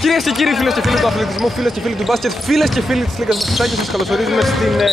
Κυρίες και κύριοι, φίλες και φίλοι του αθλητισμού, φίλες και φίλοι του μπάσκετ, φίλες και φίλοι της Λίγκα Μεσητάκη, σας καλωσορίζουμε στην ε,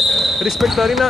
Respect Arena.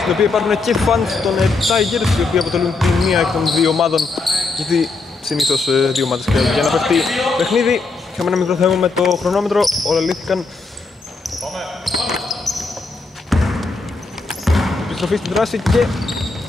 Στην οποία υπάρχουν και fans των ε, Tigers, οι οποίοι αποτελούν τη μία εκ των δύο ομάδων. Γιατί συνήθως ε, δύο ομάδες χρειάζονται για να παιχτεί παιχνίδι. Είχαμε ένα μικρό θέμα με το χρονόμετρο, όλα λύθηκαν. Επιστροφή στην δράση και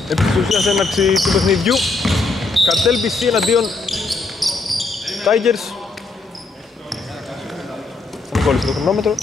επί της ουσίας έναρξη του παιχνιδιού. Καρτέλ BC εναντίον Tigers. Θα μην κόλλησε το χρονόμετρο.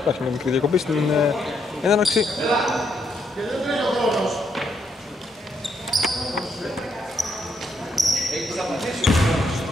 Υπάρχει μια μικρή διακοπή στην ε, έναρξη.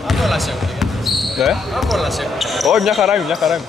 Από όλα σε έχουν. Ναι. Από όλα σε έχουν. Όχι, μια χαρά είναι, μια χαρά είναι.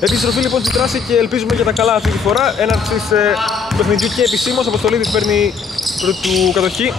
Επιστροφή λοιπόν στη δράση και ελπίζουμε για τα καλά αυτή τη φορά. Έναρξη ε, του παιχνιδιού και επισήμως. Αποστολίδης παίρνει πρώτη του κατοχή.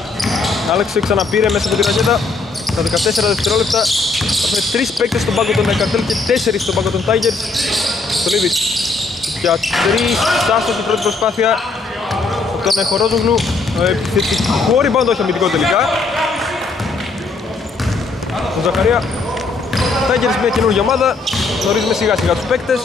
Άλεξε ξαναπήρε μέσα από την ρακέτα. Στα 14 δευτερόλεπτα έχουμε τρεις παίκτες στον πάγκο των Καρτέλ και τέσσερις στον πάγκο των Tigers. Αποστολίδης για τρεις άστος στην πρώτη προσπάθεια από τον Χορόζογλου. Ε, Επιθετικό rebound, όχι αμυντικό τελικά. Τον Ζαχαρία Tigers μια καινούργια ομάδα, γνωρίζουμε σιγά σιγά τους παίκτες.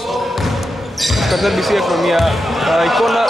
Στο Cartel BC έχουμε μια α, εικόνα,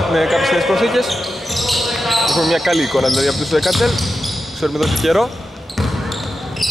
έχουμε κάποιες νέες προσθήκες. Έχουμε μια καλή εικόνα δηλαδή από τους ε, Cartel, ξέρουμε εδώ και καιρό.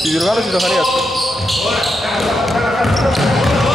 Η διοργάνωση της Ζαχαρίας.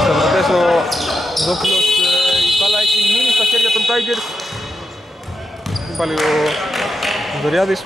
Σταυρωτές ο Ζώφυλλος, ε, η μπάλα έχει μείνει στα χέρια των Tigers. Είναι πάλι ο Δωριάδης.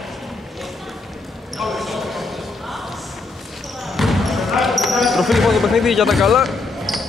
Τροφή λοιπόν το παιχνίδι για τα καλά.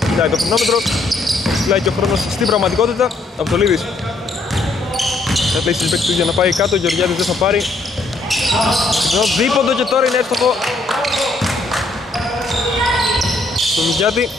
Κοιτάει το χρονόμετρο. Φυλάει και ο χρόνος στην πραγματικότητα. Αποστολίδης. Θα πλήσει παίκτη του για να πάει κάτω. Ο Γεωργιάδης δεν θα πάρει. Ενώ δίποντο και τώρα είναι εύστοχο. Στον Μιγιάτη.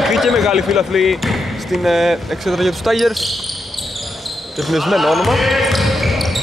Μικρή και μεγάλη φίλαθλη στην ε, εξέδρα για τους Tigers. Τεχνισμένο όνομα.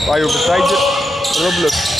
Πάει ο Tiger. Ρόμπλος.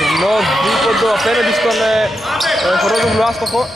Μακρινό δίποντο απέναντι στον ε, Χορόδοβλου άστοχο.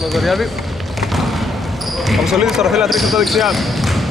Τον Δωριάδη. Αποστολίδης τώρα θέλει να τρίξει από τα δεξιά.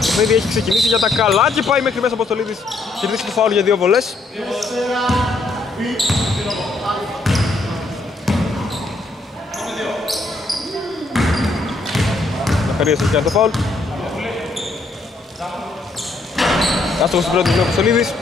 Το παιχνίδι έχει ξεκινήσει για τα καλά και πάει μέχρι μέσα ο Αποστολίδης. Κερδίσει το φάουλ για δύο βολές. Ζαχαρίας έχει κάνει το φάουλ. Άστοχος στην πρώτη ο Αποστολίδης.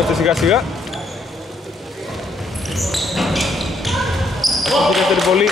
Σκεφτόμαστε σιγά σιγά. Αυτή η δεύτερη βολή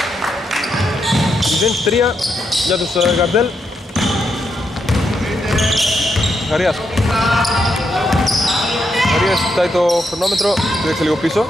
0-3 για τους ε, Γαρντέλ. Χαρίας. Χαρίας κοιτάει το χρονόμετρο, δείξε λίγο πίσω.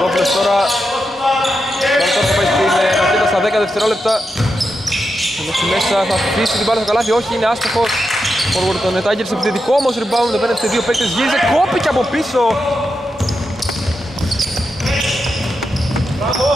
Ρόπλες τώρα, τώρα θα πάει στην ε, ρακέτα στα 10 δευτερόλεπτα. Μέχρι μέσα θα αφήσει την μπάλα στο καλάθι, όχι είναι άστοχος. Forward των Tigers, επιθετικό όμως rebound απέναντι σε δύο παίκτες, γύριζε, κόπηκε από πίσω.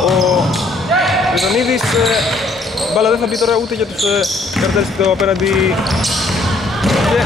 Ο Βιδονίδης, ε, μπάλα δεν θα μπει τώρα ούτε για τους ε, καρτέλς το απέναντι και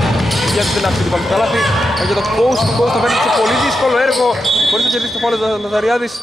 για την άξιο του καλάθι. Αλλά για το post του post απέναντι σε πολύ δύσκολο έργο χωρίς να κερδίσει το φάουλ ο Λαζαριάδης.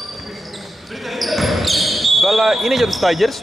Μπάλα είναι για τους Tigers.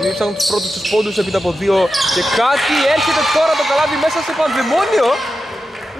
Ήδη ψάχνουν τους πρώτους τους πόντους επί από δύο και κάτι έρχεται τώρα το καλάθι μέσα στο πανδαιμόνιο.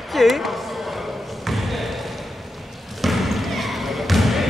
OK. Okay.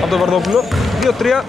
Από τον Βαρδόπουλο. 2-3.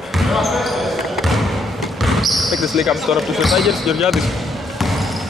Παίκτες λέει κάποιος τώρα από τους Tigers. Γεωργιάδης.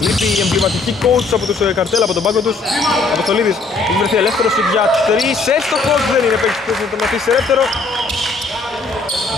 Λείπει η εμβληματική coach από τους Cartel, από τον πάγκο τους. Αποστολίδης. Έχει βρεθεί ελεύθερος για 3. Έστοχος. Δεν είναι παίκτης που να τον αφήσει ελεύθερο.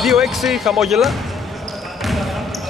2-6 χαμόγελα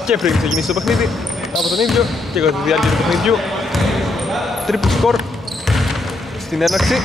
και πριν ξεκινήσει το παιχνίδι από τον ίδιο και κατά τη διάρκεια του παιχνιδιού triple score στην έναρξη.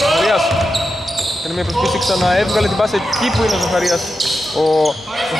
Ζαχαρίας έκανε μια προσπίση ξανά έβγαλε την πάσα εκεί που είναι ο Ζαχαρίας. Ο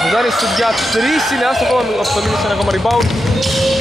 Ζαχαρίας του για 3 είναι άστοχος από το σε ένα ακόμα rebound.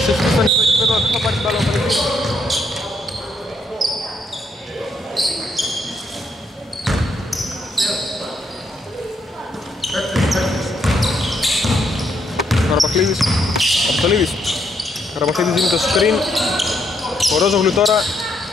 Σε φύση στο ανοιχτό επίπεδο δεν θα πάρει την μπάλα ο Παλαιτής Καραπαθλίδης. Αποστολίδης. Καραπαθλίδης δίνει το screen. Ο Ρόζογλου τώρα.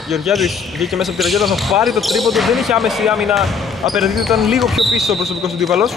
Γεωργιάδης βγήκε μέσα από τη ραγέτα, θα πάρει το τρίποντο, δεν είχε άμεση άμυνα απέναντι ήταν λίγο πιο πίσω ο προσωπικός του αντίπαλος.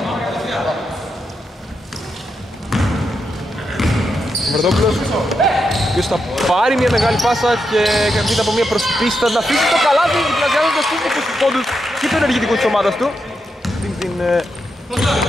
Ο Μερδόπουλος, ο οποίος θα πάρει μια μεγάλη πάσα και κρατείται από μια προσπίση, θα αφήσει το καλάθι, διπλασιάζοντας τους 20 πόντους και το ενεργητικό της ομάδας του. Δίνει την... ε,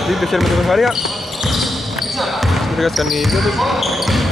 Δίνει το χέρι με την Βεχαρία. Συνεργάστηκαν οι δύο τους.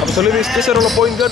Αποστολίδης και σε ρόλο point guard.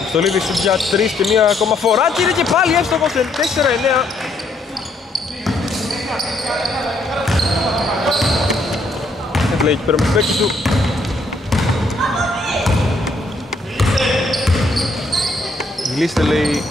Αποστολίδης σουτ για 3 και μία ακόμα φορά και είναι και πάλι εύστοχος σε 4-9. Λέει εκεί πέρα με τους παίκτες του. Μιλήστε λέει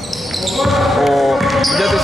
ο Γιάννης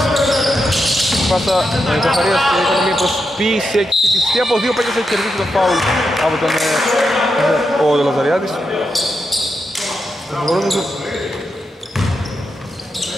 Πάσα με Ζαχαρίας και έκανε μια προσποίηση εκτυπιστή από δύο παίκτες έχει κερδίσει το φάουλ από τον ε, ο Λαζαριάδης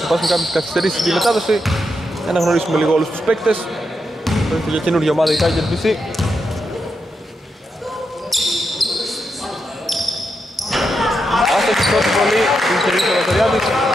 Θα πάσουμε κάποιες καθυστερήσεις στη μετάδοση για να γνωρίσουμε λίγο όλους τους παίκτες. Πρόκειται για καινούργια ομάδα η Tiger BC Άστοχη πρώτη βολή, την κερδίσει ο Λαζαριάδης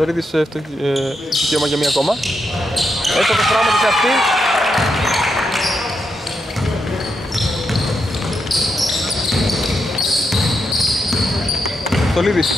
Μαζορίδης ε, δικαίωμα για μία ακόμα. Έστω το πράγμα σε αυτής. Στολίδης.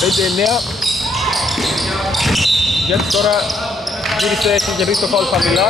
5-9. Γιατί τώρα γύρισε, έχει κερδίσει το φάουλ χαμηλά.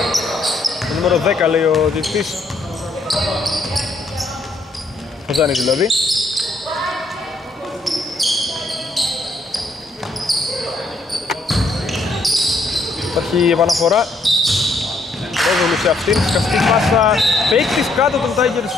Το νούμερο 10 λέει ο διετητής. Ο Ζάνης δηλαδή. Υπάρχει επαναφορά. Ρόζολου σε αυτήν. Σκαστή πάσα. Παίκτης κάτω των Tigers.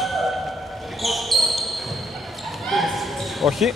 Όχι.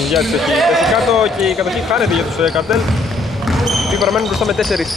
Η Γιάννης έχει πέσει κάτω και η κατοχή χάνεται για τους ε, καρτέλ. Οι παραμένουν μπροστά με τέσσερις.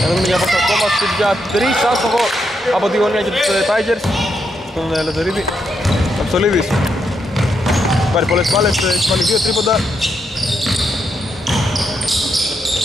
Να δούμε για πάσα ακόμα. Σουτ για τρεις. Άστοχο από τη γωνία για τους ε, Tigers. Τον ε, Λαζερίδη. Αψολίδης. Πάρει πολλές μπάλες. Έχει βάλει δύο τρίποντα.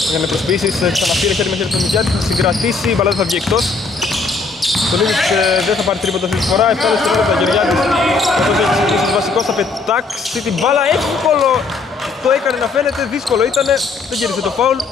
Έκανε προσπίσεις, ξαναπήρε χέρι με χέρι τον Μιγιάτη, θα συγκρατήσει, η μπαλά θα βγει εκτός. Το Λίδης ε, δεν θα πάρει τρίποτα αυτή τη φορά, 7 δευτερόλεπτα Γεωργιάδης. Όπως έχει συνηθίσει βασικός θα πετάξει την μπάλα, εύκολο το έκανε να φαίνεται, δύσκολο ήταν, δεν γύρισε το φάουλ, 5-11.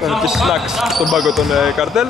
Κάνει και snacks στον πάγκο των ε, καρτέλ.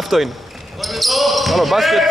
Αυτό είναι. Καλό μπάσκετ.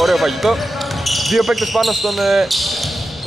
Ωραίο φαγητό. Δύο παίκτες πάνω στον ε,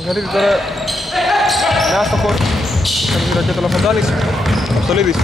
Γαρίδη τώρα με άστοχο. Κάνει τη ρακέτα Λαφαντάλης. Αυτολίδης.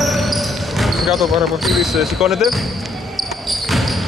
Κάτω ο Παραπορφίδης ε, σηκώνεται.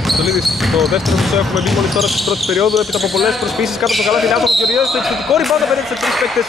Αυτολίδης στο δεύτερο μισό έχουμε μπει μόλις τώρα στην πρώτη περίοδο. Έπειτα από πολλές προσπίσεις κάτω από το καλάθι είναι άστοχος Γεωργιάδης. Το επιθετικό rebound απέναντι σε τρεις παίκτες.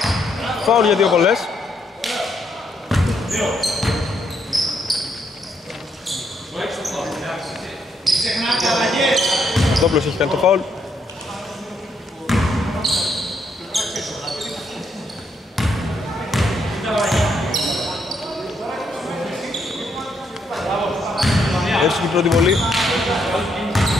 Φάουλ για δύο βολές. Δόπλος έχει κάνει το φάουλ. Έτσι η πρώτη βολή.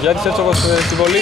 Γιάννης εύστοχος ε, στη βολή.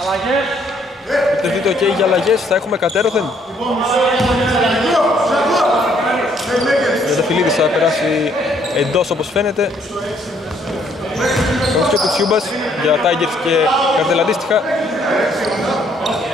Αλλαγές. Έχετε δει το ok για αλλαγές, θα έχουμε κατέρωθεν. Ο Φιλίδης θα περάσει εντός όπως φαίνεται. Όμως και ο Κουτσιούμπας για Tigers και καρτέλ αντίστοιχα.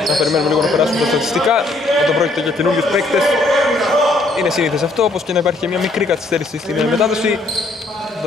Θα περιμένουμε λίγο να περάσουμε τα στατιστικά. Όταν πρόκειται για καινούριους παίκτες. Είναι σύνηθες αυτό, όπως και να υπάρχει και μια μικρή καθυστέρηση στην μετάδοση.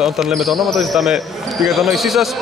Όταν λέμε τα ονόματα ζητάμε την κατανόησή σας.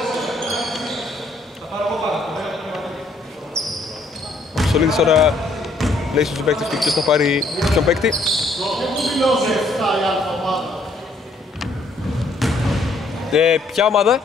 Ο Σολίδης τώρα λέει στους παίκτες του ποιος θα πάρει ποιον παίκτη. Ε, ποια ομάδα;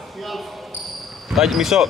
Τάκη, μισό.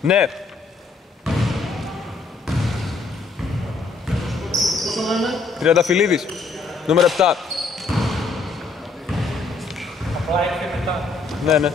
Ναι. Τριανταφυλλίδης. Νούμερο 7. Ναι, ναι.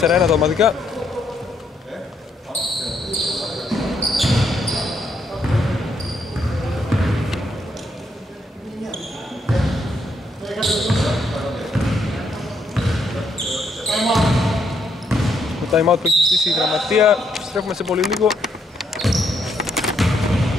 4-1 τα ομαδικά. Το time out που έχει ζητήσει η γραμματεία. Στρέφουμε σε πολύ λίγο.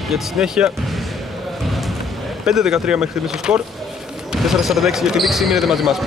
Για τη συνέχεια 5-13 μέχρι στιγμής το σκορ. 4-46 για τη λήξη, μείνετε μαζί μας.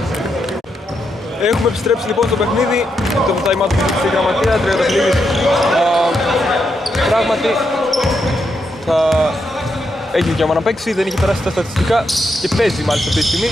Έχουμε επιστρέψει λοιπόν στο παιχνίδι. Το time out που έχει ζητήσει η γραμματεία. Τριανταφυλλίδης πράγματι θα έχει δικαίωμα να παίξει, δεν είχε περάσει τα στατιστικά και παίζει μάλιστα αυτή τη στιγμή.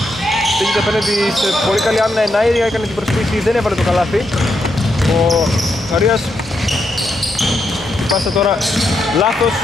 Στέγεται απέναντι σε πολύ καλή άμυνα εναέρια, έκανε την προσποίηση, δεν έβαλε το καλάθι. Ο Χαρίας πάσα τώρα λάθος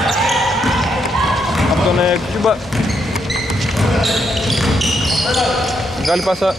από τον ε, Κιούμπα. Μεγάλη πάσα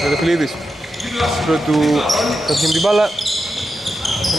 για το Φιλίδης. Πρώτο του θα την μπάλα.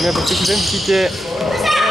Μια προσποίηση δεν και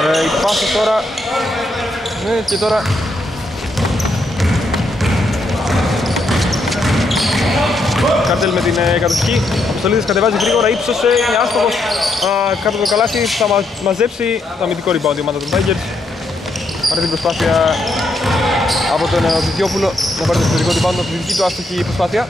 ε, η πάσα τώρα ναι, και τώρα Cartel με την ε, κατοχή. Αποστολίδης κατεβάζει γρήγορα, ύψωσε, είναι άστοχος. Κάτω το καλάθι θα μα, μαζέψει το αμυντικό rebound η ομάδα των Tigers. Πάρε την προσπάθεια από τον ε, Βιδιόπουλο να πάρει το εσωτερικό rebound από τη δική του άστοχη προσπάθεια.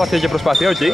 Προσπάθεια και προσπάθεια, OK. Okay.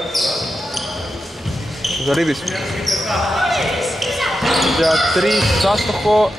Ζωρίδης. Για τρεις άστοχο,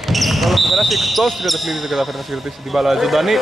αλλά θα περάσει εκτός τριανταφυλλίδης δεν κατάφερε να συγκρατήσει την μπάλα ζωντανή.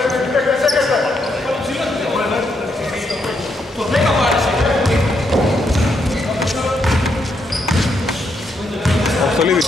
Στολίδης.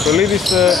Στολίδης, ε,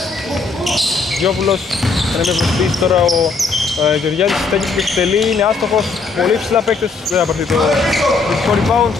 Γιώβουλος, είναι με προσποίηση τώρα ο ε, Γεωργιάδης στέκει και εκτελεί, είναι άστοχος, πολύ ψηλά παίκτες, δεν θα πάρθει το δυτικό rebound.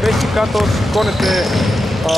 Πέσει κάτω, σηκώνεται ο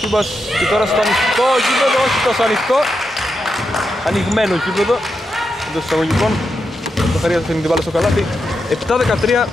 Κούμπας και τώρα στο ανοιχτό γήπεδο, όχι τόσο ανοιχτό, ανοιγμένο γήπεδο εντός εισαγωγικών. Το Χαρία θα την βάλει στο καλάθι. 7-13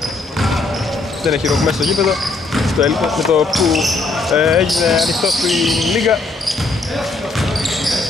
δεν έχει ροκ μέσα στο γήπεδο. Στο έλειπε με το που ε, έγινε ανοιχτό στην Λίγκα.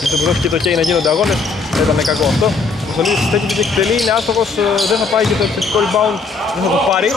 Με το που δόθηκε το κέι να γίνονται αγώνες. Δεν ήταν κακό αυτό. Ο Σολίδης στέκεται και εκτελεί, είναι άστοχος, ε, δεν θα πάει για το επιθετικό rebound, δεν θα το πάρει.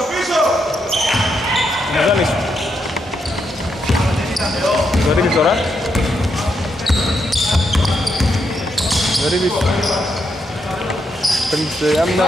Μεζάνης. Ζωρίδης τώρα. Ζωρίδης. Παίρνει στην άμυνα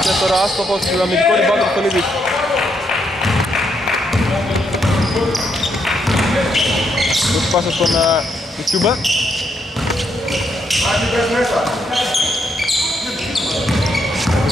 και τώρα άστοχος, αμυντικό rebound του Σολίδης. Δώσει πάσα στον Κιούμπα.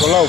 Νικολάου.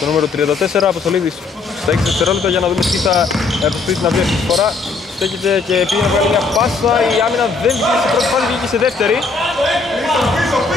Το νούμερο 34, Αποστολίδης. Στα 6 δευτερόλεπτα για να δούμε τι θα προσπίσει να βγει αυτή τη φορά. Στέκεται και πήγε να βγάλει μια πάσα, η άμυνα δεν βγήκε σε πρώτη φάση, βγήκε σε δεύτερη.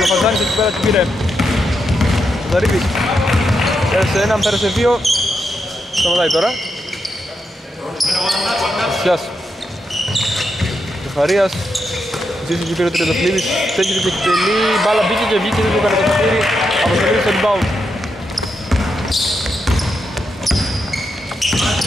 Ο Φαζάνης εκεί πέρα την πήρε. Ο Ζαρίδης. Πέρασε έναν, πέρασε δύο. Σταματάει τώρα. Ασιάς. Κεφαρίας. Ζήσει και πήρε ο Τρεντοφλίδης. Στέκεται και εκτελεί. Μπάλα μπήκε και βγήκε. Δεν το έκανε το χατήρι. Αποστολίδης στο rebound.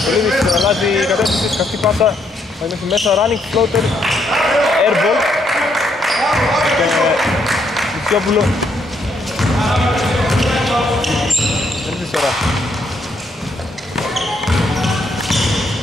Πολύδης αλλάζει η κατεύθυνση, σκαφτή πάσα, θα μέχρι μέσα, running floater, airball και Μητσιόπουλο. Δεν είναι ώρα.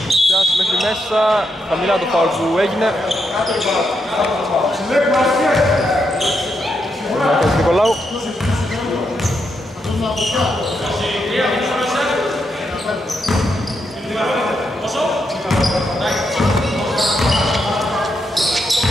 Μητσιάς μέχρι μέσα, χαμηλά το φάουλ που έγινε. Μάκας Νικολάου.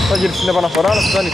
Θα γυρίσει την επαναφορά, αλλά φτάνει.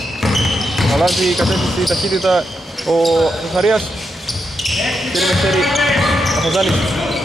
Αλλάζει η κατεύθυνση, η ταχύτητα ο Ζαχαρίας. Χέρι με χέρι, Αφαζάνης.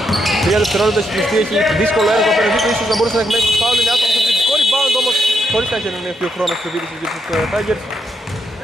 3 δευτερόλεπτα στην πληστή έχει δύσκολο έργο απέναντι του, ίσως να μπορούσε να έχει μέχρι φάουλ, είναι άτομο στο κριτικό rebound όμως χωρίς να έχει ενενεύει ο χρόνος της επίδυσης για τους Tigers.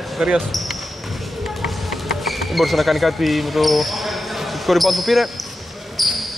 Ζαχαρίας δεν μπορούσε να κάνει κάτι με το κριτικό rebound που πήρε.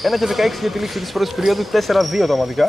1 και 16 για τη λήξη της πρώτης περίοδου, 4-2 τα ομαδικά.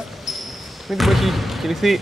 Παιχνίδι που έχει κινηθεί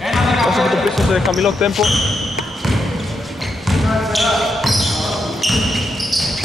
όσο και το πίσω σε χαμηλό τέμπο.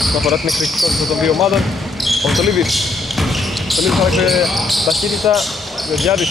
Όσον αφορά την εκρηκτικότητα των δύο ομάδων, ο Στολίδης. Ο Στολίδης άλλαξε ταχύτητα, Γεωργιάδης.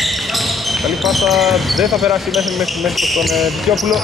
Καλή πάσα, δεν θα περάσει μέχρι, μέχρι, μέχρι στον ε, Δικιόπουλο.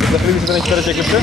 Ο Σταφρίδης δεν έχει πέρα και έκλειψε.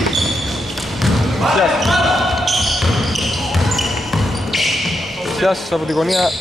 Μασιάς από τη γωνία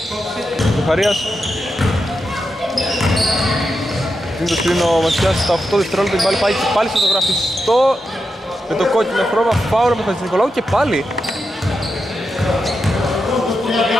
του Χαρίας. Δίνει το σκρίνο ο Μασιάς στα 8 δευτερόλεπτα η μπάλη πάει πάλι στο γραφιστό με το κόκκινο χρώμα φάουλ από τον Νικολάου και πάλι Αυτή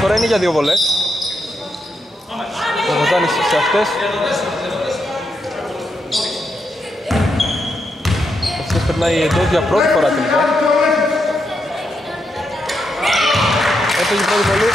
φορά είναι για δύο βολές. Ο Βαζάνης σε αυτές. Αυτές περνάει εντός για πρώτη φορά τελικά. Έφεγε η πρώτη βολή.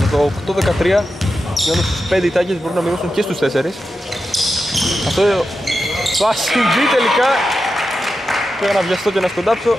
Με το 8-13 Πλέον στους 5 οι Tigers μπορούν να μειώσουν και στους 4. Αυτό θα συμβεί τελικά. Πήγα να βιαστώ και να σκοντάψω.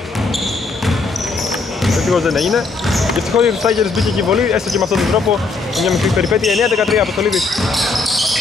Ευτυχώς δεν έγινε. Και ευτυχώς για τους Tigers μπήκε και η βολή, έστω και με αυτόν τον τρόπο. Μια μικρή περιπέτεια. 9-13 από το Λίδης.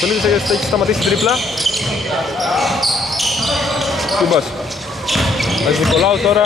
Το Λίδης έχει σταματήσει τρίπλα. Κουμπάς. Ας Νικολάου τώρα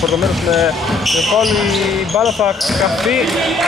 φορτωμένος με, με φάουλ η μπάλα θα καυτεί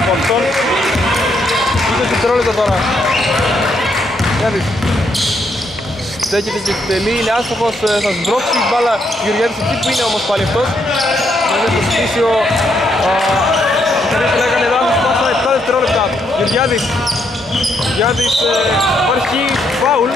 από αυτόν 20 δευτερόλεπτα τώρα. Για δεις. Στέκεται και εκτελεί, είναι άστοχος, ε, θα σμπρώξει η μπάλα Γεωργιάδης εκεί που είναι όμως πάλι αυτός. Είναι στο στήσιο, θα έκανε λάθος πάσα 7 δευτερόλεπτα. Γεωργιάδης, Γεωργιάδης ε, υπάρχει φάουλ.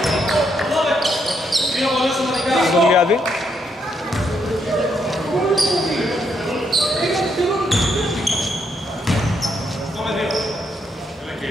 Τον Γεωργιάδη. πρώτη βλέπω του Γεωργιάδη 9-14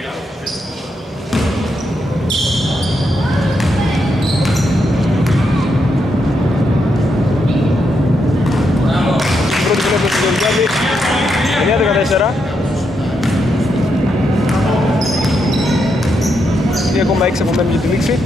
2,6 απομένουν για τη λήξη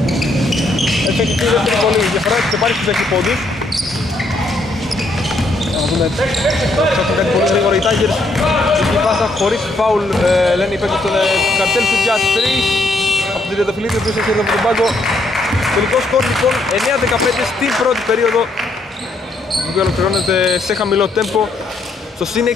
έτσι έχει και η δεύτερη βολή η διαφορά έχει πάρει στους 6 πόντους. να δούμε θα έχουν κάτι πολύ γρήγορα οι Tigers η πάσα χωρίς φάουλ ε, λένε οι παίκτες των ε, καρτέλ σου για 3 από την Τριανταφυλλίδη ο οποίος έχει έρθει από τον πάγκο. Τελικό σκορ λοιπόν 9-15 στην πρώτη περίοδο η οποία ολοκληρώνεται σε χαμηλό τέμπο. Στο συν 6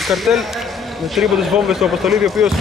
η καρτέλ με τρίποντες βόμβες του Αποστολίδη ο οποίος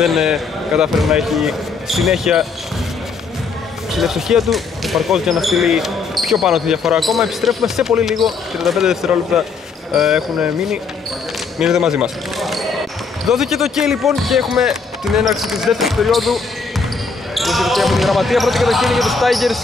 δεν ε, κατάφερε να έχει συνέχεια στην ευστοχία του. Επαρκώς για να στείλει πιο πάνω τη διαφορά ακόμα. Επιστρέφουμε σε πολύ λίγο. 35 δευτερόλεπτα ε, έχουν μείνει. Μείνετε μαζί μας. Δόθηκε το OK λοιπόν και έχουμε την έναρξη της δεύτερης περίοδου. Και έχουμε τη γραμματεία. Πρώτη κατοχή για τους Tigers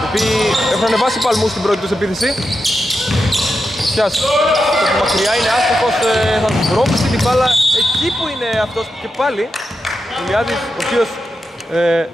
οι οποίοι έχουν ανεβάσει παλμούς στην πρώτη τους επίθεση. Πιάς, το μακριά είναι άστοχος, ε, θα βρώξει την μπάλα. Εκεί που είναι αυτός και πάλι ο Λιάδης, ο οποίος ε,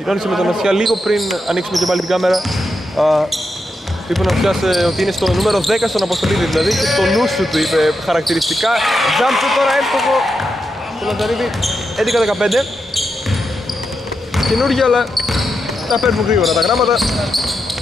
κοινώνησε με τον Νοσιά λίγο πριν ανοίξουμε και πάλι την κάμερα. Α, είπε να πιάσει ότι είναι στο νούμερο 10 στον Αποστολίδη δηλαδή και στο νου σου του είπε χαρακτηριστικά. Jump του τώρα εύστοχο στο Λαζαρίδη 11-15 καινούργια αλλά τα παίρνουν γρήγορα τα γράμματα.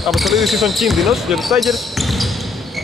Αποστολίδης ίσον κίνδυνος για τους Tigers.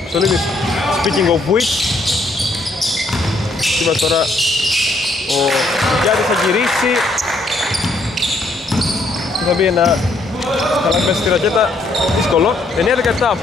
Αποστολίδης speaking of which. Σήμερα τώρα ο Γιάννης θα γυρίσει. και θα μπει ένα χαλάκι μέσα στη ρακέτα. Δύσκολο. 9-17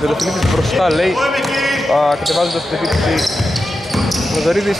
Δεδοφιλίδης μπροστά λέει α, κατεβάζοντας την επίθεση Λαζαρίδης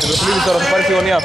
Δεδοφιλίδης τώρα θα πάρει στη γωνία.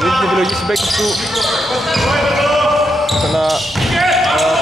Δίνει την επιλογή συμπαίκτης του. Ξανα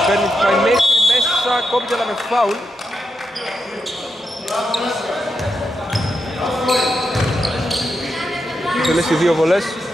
παίρνει πάει μέχρι μέσα κόμπηκε αλλά με φάουλ. Τελέσει δύο βολές. Την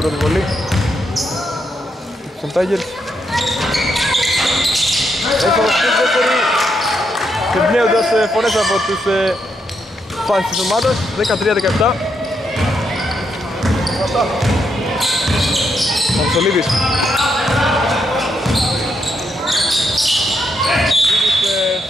πρώτη βολή. Στον Tigers Έχει ολοκληρώσει δεύτερη. Συμπνέοντας φωνές από τους φans της ομάδας. 13-17 Μαυσολίδης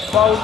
Σολίδης φάουλ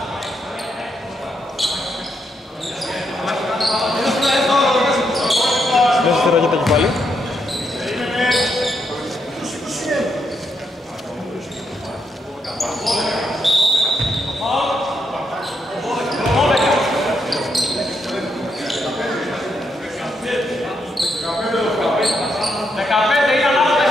Μέσα στη ραγέτα και πάλι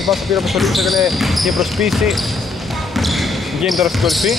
τη βάση πήρε από το Λίβης, έκανε μια προσποίηση. Βγαίνει τώρα στην κορυφή.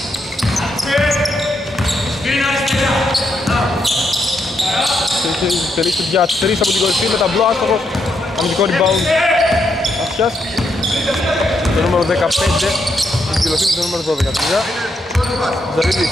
Τελείωσε για 3 από την κορυφή με ταμπλό άστοχος. Αμυντικό rebound Άσιας. Το νούμερο 15 έχει δηλωθεί με το νούμερο 12. Τελειά. Ζαρίδης.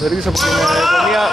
Ζαρίδης από την ε, γωνία.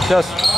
Άσιας.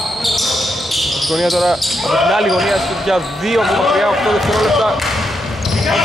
Στην γωνία τώρα από την άλλη γωνία για 2 από μακριά 8 δευτερόλεπτα.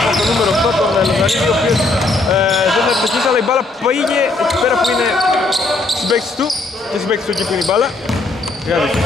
Από το νούμερο 8 τον ε, Λαζαρίδη ο οποίος ε, δεν θα επιτυχήσει αλλά η μπάλα πήγε εκεί πέρα που είναι συμπαίκτης του και συμπαίκτης του εκεί που είναι η μπάλα. Γάδι.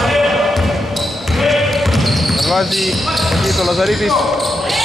Βάζει εκεί το Λαζαρίδης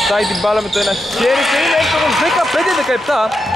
Στάει την μπάλα με το ένα χέρι και είναι εύκολος 15-17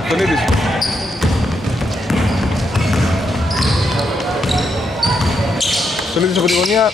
Αυτονίδης Αυτονίδης από τη γωνία.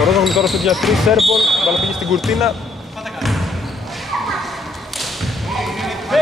Ο Ρόζογλου τώρα στο για 3 airball Μπάλα πήγε στην κουρτίνα.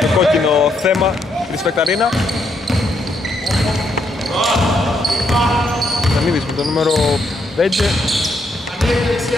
Το κόκκινο θέμα της Σπεκταρίνα Σανίδης με το νούμερο 5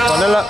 Πανέλα.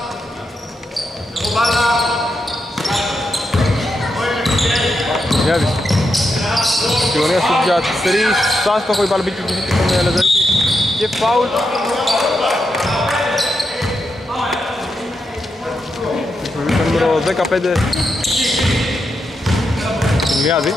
Γιάδης Στη γωνία σου για 3 Σάστοχο η Παλμπίκη και τον Λαζαρίτη και φάουλ. Το νούμερο 15 Λιάδη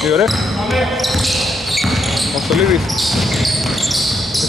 Τι ωραία. Ο Στολίδης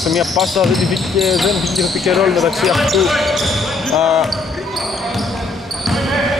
σε μια πάσα δεν τη βγήκε, δεν βγήκε το pick roll μεταξύ αυτού. Α,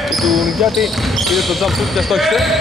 και του Νικιάτη. Είδε το jump shoot και αστόχισε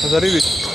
Χαζαρίδης Χαζαρίδης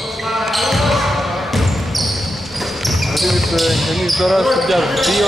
γεννίζει τώρα στο πια 2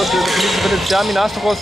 και το φιλίζει πέντε της άμυνα άστοχος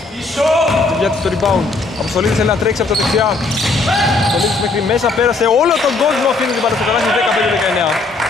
το πια στο rebound Αποστολίδης θέλει να τρέξει από τα δεξιά Αποστολίδης μέχρι μέσα πέρασε όλο τον κόσμο αφήνει την παλαιστοκαλά 15-19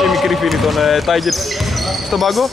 και μικρή φίλη των ε, Tigers στον πάγκο.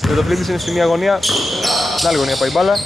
Και το πλήτης είναι στη μία γωνία, στην άλλη γωνία πάει η μπάλα.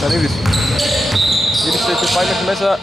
Σανίδης. Γύρισε και πάει μέχρι μέσα.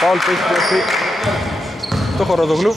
Πάουλ που έχει πιαστεί το χοροδογλού.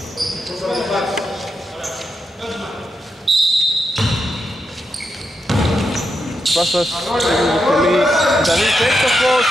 Πάσας, έγινε ευκολή, Ιτανής έξαφος,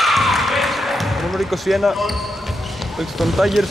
νούμερο 21, παίξει τον Tigers.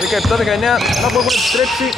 17-19, να που έχουν επιστρέψει.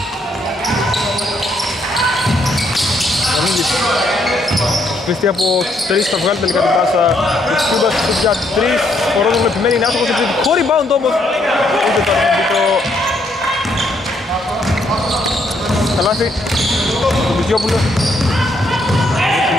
Κανίδης. Κλειστή από 3 θα βγάλει τελικά την πάσα της Κιούμπας για 3. Χορόδον επιμένει, είναι άσοχος επιθετικό rebound όμως. Ούτε το αρνητικό. Καλάθι. Το Βυζιόπουλο.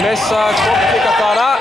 Μέσα, κόπηκε καθαρά.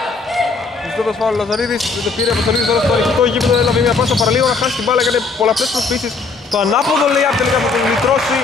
Μισθότας φάουλ Λαζαρίδης, δεν το πήρε από το τώρα στο ανοιχτό γήπεδο, έλαβε μια πάσα παραλίγο να χάσει την μπάλα, έκανε πολλαπλές προσπίσεις. Το ανάποδο λέει απ' τελικά θα τον λυτρώσει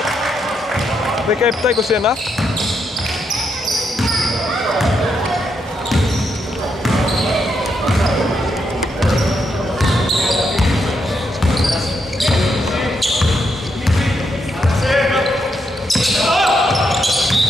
17-21.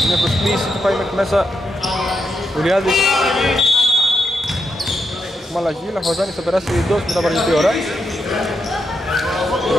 Μια προσποίηση που πάει μέχρι μέσα. Ο Ριάδης Μαλαγή, Λαχοζάνης θα περάσει εντός μετά από αρκετή ώρα.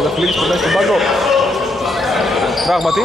Ο Φιλίπης που στον πάγκο. Πράγματι.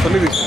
Στολίδης.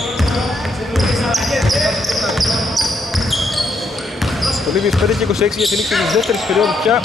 Στολίδης 5 και 26 για την λήξη της δεύτερης περίοδου πια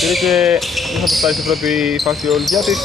Πήρε και δεν θα το φτάσει στην πρώτη φάση ο Ολυμπιάτης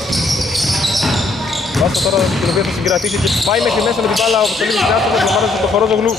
Βάστα τώρα την οποία θα συγκρατήσει και πάει μέχρι μέσα με την μπάλα ο Στολίδης Γκάστος, λαμβάνοντας το Χορόζογλου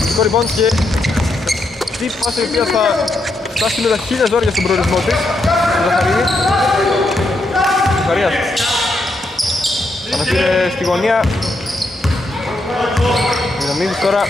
Ειδικό rebound και αυτή η φάση η οποία θα φτάσει με τα χίλια ζόρια στον προορισμό της του Ζαχαρίδη Ζαχαρίας. Αναπήρε στη γωνία. Δυναμίδης τώρα.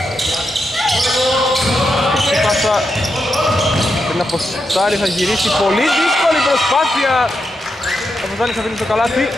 Αυτή πάσα πριν από στάρι θα γυρίσει πολύ δύσκολη προσπάθεια. Ο Φωτάνης θα αφήνει στο καλάθι.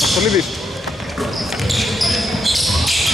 Στολίδης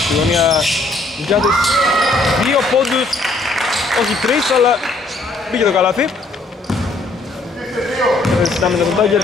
Στη γωνία Γιάντης Δύο πόντους Όχι τρεις αλλά Πήγε το καλάθι. Δεν συζητάμε για τον Τάγκερ.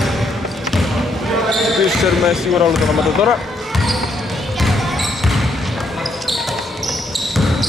Ο οποίος ξέρουμε σίγουρα όλα τα ονόματα τώρα.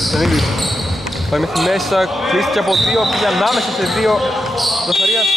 Σενίδης. Πάει μέχρι μέσα, κλείστηκε από δύο, πήγε ανάμεσα σε δύο. Ζαχαρίας.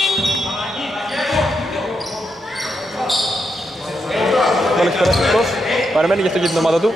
Τον έχει περάσει εκτός. Παραμένει γι' αυτό και την ομάδα του.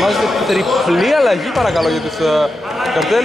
Μάζεται τριπλή αλλαγή παρακαλώ για τους uh, καρτέλ.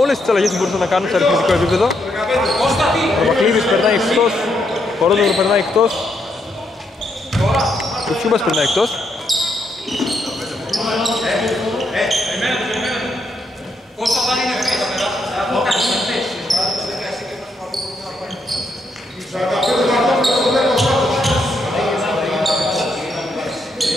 Όλες τις αλλαγές που μπορούσαν να κάνουν σε αριθμητικό επίπεδο. Ο Πακλίδης περνάει εκτός. Ο Ρόδογλου περνάει εκτός. Ο Τσιούμπας περνάει εκτός.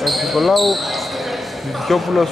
Ένας Νικολάου, Δικιόπουλος.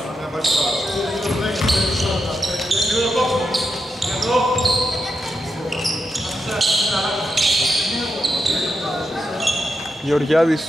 Γεωργιάδης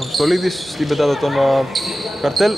Αποστολίδης στην πεντάδα των α, καρτέλ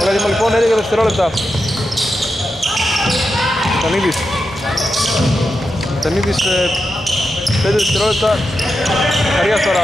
Όλα έτοιμα λοιπόν, 11 δευτερόλεπτα. Τανίδης. Τανίδης, 5 δευτερόλεπτα. Χαρίας τώρα.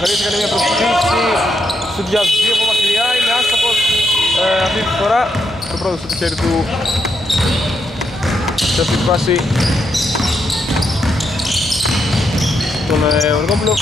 Χαρίας έκανε μια προσφύση. Σου για δύο από μακριά, είναι άστοχος ε, αυτή τη φορά. Το πρώτο στο χέρι του. Σε αυτή τη φάση. Τον ε, Ορδόπουλο.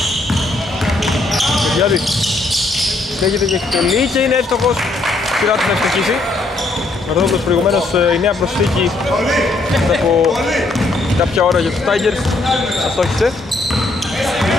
Γεωργιάδης. Στέγεται και εκτελεί και είναι εύστοχος. Σειρά του να ευστοχίσει. Ορδόπουλος προηγουμένως ε, η νέα προσθήκη μετά από κάποια ώρα για τους Tigers. Αστόχησε.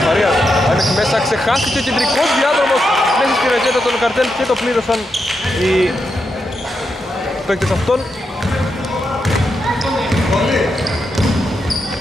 Μαρίας, έμεινε μέσα, ξεχάστηκε ο κεντρικός διάδρομος μέσα στη ρακέτα των καρτέλ και το πλήρωσαν οι παίκτες αυτών.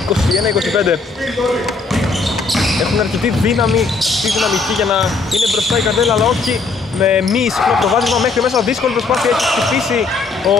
21-25. Έχουν αρκετή δύναμη στη δυναμική για να είναι μπροστά η καρτέλα, αλλά όχι με μη συχνό προβάδισμα μέχρι μέσα. Δύσκολη προσπάθεια έχει χτυπήσει ο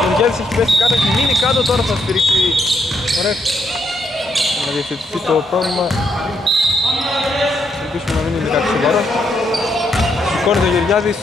Γεωργιάδης έχει πέσει κάτω, έχει μείνει κάτω, τώρα θα στηρίξει ωραία να διευθετηθεί το πρόβλημα. Ελπίσουμε να μην είναι κάτι σοβαρό. Σηκώνεται ο Γεωργιάδης.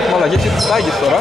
Έχουμε αλλαγές για τους Τάγκες τώρα.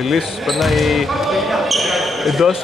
Ο Περιλής περνάει εντός.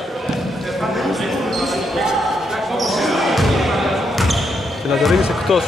Και Λαζαρίδης εκτός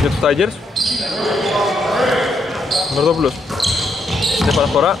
για τους Tigers. Μερδόπουλος σε παραφορά.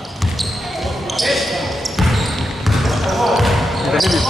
Μητανίδης.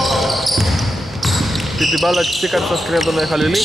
Και την μπάλα και κάτι στα σκρίνια τον Χαλιλή.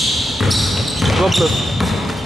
Μερδόπουλος.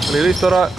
Χαλιλής τώρα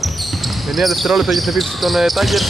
με 9 δευτερόλεπτα για την επίθεση των ε, Tigers.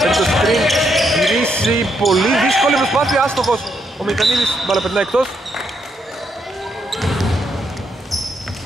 Παίρνει το screen, γυρίσει, πολύ δύσκολη προσπάθεια, άστοχος. Ο Μητανίδης, μπάλα περνάει εκτός.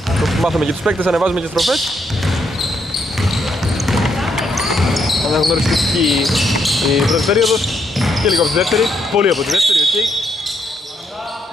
Το που μάθαμε και τους παίκτες, ανεβάζουμε και στροφές. Αναγνωριστική η πρώτη περίοδος και λίγο από τη δεύτερη, πολύ από τη δεύτερη, οκ.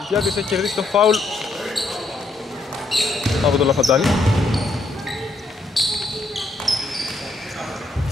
Η Γιάννης έχει κερδίσει το φάουλ από τον Λαφατζάνη.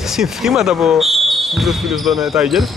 Συνθήματα από τους μικρούς φίλους των ε, Tigers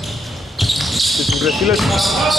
και τις μικρές φίλες.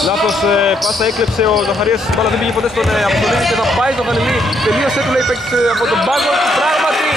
Λάθος ε, πάσα έκλεψε ο Ζαχαρίας, η μπάλα δεν πήγε ποτέ στον ε, Αποστολίδη και θα πάει στο Χαλιλή. Τελείωσε του λέει παίκτης ε, από τον πάγκο του πράγματι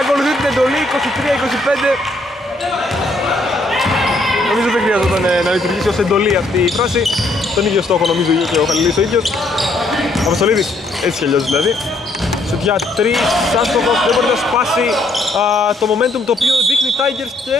ακολουθεί την εντολή 23-25. Νομίζω δεν χρειάζονταν ε, να λειτουργήσει ως εντολή αυτή η φράση. Τον ίδιο στόχο νομίζω είχε και ο Χαλιλής ο ίδιος. Αποστολίδης, έτσι κι αλλιώς δηλαδή. Σου για τρεις, άστοχος, δεν μπορεί να σπάσει α, το momentum το οποίο δείχνει Tigers και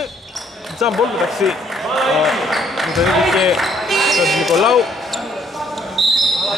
jump ball μεταξύ Μητανίδη και του Νικολάου.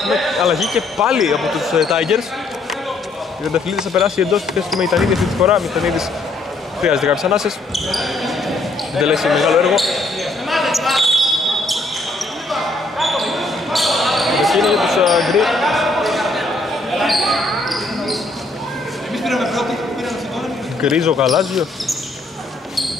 Με αλλαγή και πάλι από τους ε, Tigers. Η Δενταφυλίδης θα περάσει εντός της θέσης του Μεϊτανίδη αυτή τη φορά. Μεϊτανίδης χρειάζεται κάποιες ανάσες. Τελέσει μεγάλο έργο. Εκείνη για τους ε, Γκρι. Γκρίζο καλάζιο.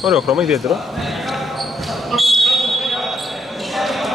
Ωραίο χρώμα, ιδιαίτερο.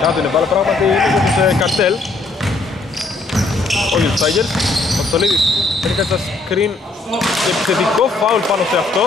Κάτω είναι μπάλα, πράγματι είναι για τους ε, καρτέλ. Όχι τους Tigers. Ο Στολίδης έχει κάτι στα screen και επιθετικό φάουλ πάνω σε αυτό.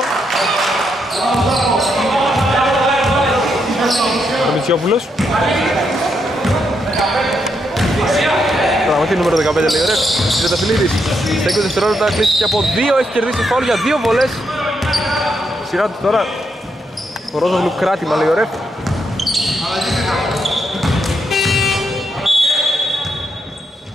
Ο Μητσιόπουλος. Πραγματι νούμερο 15 λέει ο Ρεφ. Τρεταφυλλίδης. Στα 20 δευτερόλεπτα κλείστηκε από 2. Έχει κερδίσει φάουλ για 2 βολές. Σειρά του τώρα. Ο Ρόζογλου κράτημα λέει ο Ρεφ.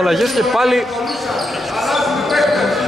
Αλλαγές και πάλι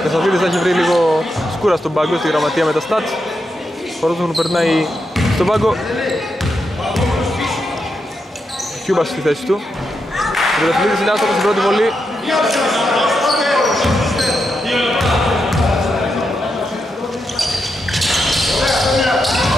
ο Σαφίδης θα έχει βρει λίγο σκούρα στον πάγκο στη γραμματεία με τα stats. Ο Ρόζογλου περνάει στον πάγκο. Κιούμπας στη θέση του. Ο Τρεταφυλλίδης είναι άστοχος στην πρώτη βολή.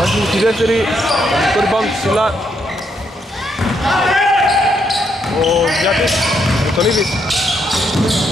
Άσχημη στη δεύτερη, το rebound ψηλά. Ο Γιάτης, ο Τολίδης.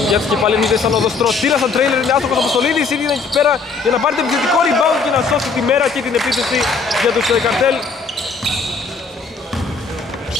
Γιάτης και πάλι μηδέ σαν οδοστρό. Τύρα σαν τρέιλερ, είναι άστοχος ο Αποστολίδης. Ήδη εκεί πέρα για να πάρει το επιθετικό rebound και να σώσει τη μέρα και την επίθεση για τους ε, καρτέλ.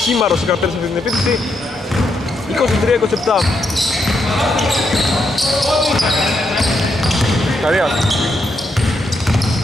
Χήμαρος ο καρτέλ σε αυτή την επίθεση. 23-27. Καρίας.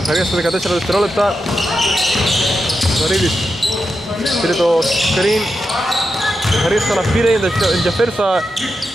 Καρίας στο 14 δευτερόλεπτα. Ζαρίδης. Πήρε το screen. Καρίας ξαναπήρε ενδιαφέρουσα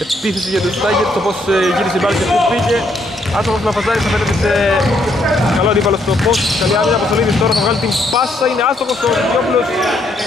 επίθεση για τους Tigers το πως ε, γύρισε η μπάλα και πού πήγε. Άτομος να φαζάρει θα φαίνεται σε καλό αντίπαλο στο post. Καλή άμυνα από Σολίδης τώρα θα βγάλει την πάσα. Είναι άστοχος ο Δικιόπουλος.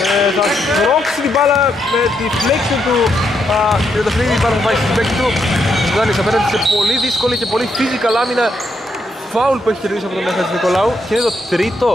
Ε, θα σπρώξει την μπάλα με τη flexion του Τριανταφυλλίδη. Η μπάλα θα πάει στην παίκτη του. Ζάνης απέναντι σε πολύ δύσκολη και πολύ physical άμυνα. Φάουλ που έχει κερδίσει από τον Έχατζη Νικολάου. Και είναι το τρίτο.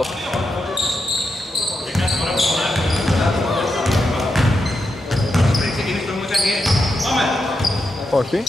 Όχι.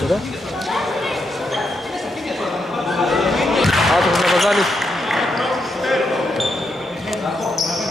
Τώρα. Άτομος Ναβαζάνης.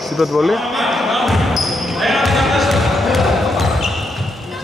Στην πρώτη βολή.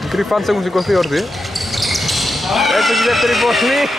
Μικροί φάντς έχουν σηκωθεί όρθιοι. Έτσι η δεύτερη βολή.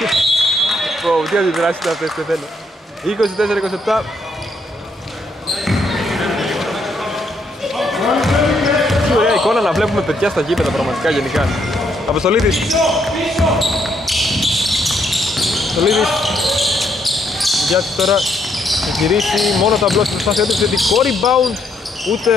Πω, τι αντιδράσεις ήταν αυτές, δεν θέλω. 24-27. Τι ωραία εικόνα να βλέπουμε παιδιά στα γήπεδα πραγματικά γενικά. Αποστολίδης. Αποστολίδης. Γιάτης τώρα θα γυρίσει μόνο τα μπλοκ στην προσπάθειά του. Θετικό rebound. Ούτε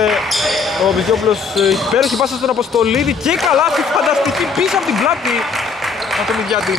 ο Βυζιόπουλος ε, υπέροχη πάσα στον Αποστολίδη και καλάθι φανταστική πίσω από την πλάτη από τον Μηδιάτη.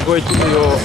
Εγώ εκεί λέει ο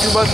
Κιούμπας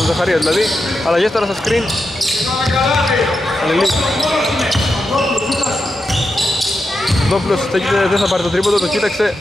τον Ζαχαρία δηλαδή. Αλλαγές τώρα στα screen. Αλληλή. Δόπουλος δεν θα πάρει το τρίποντο, το κοίταξε.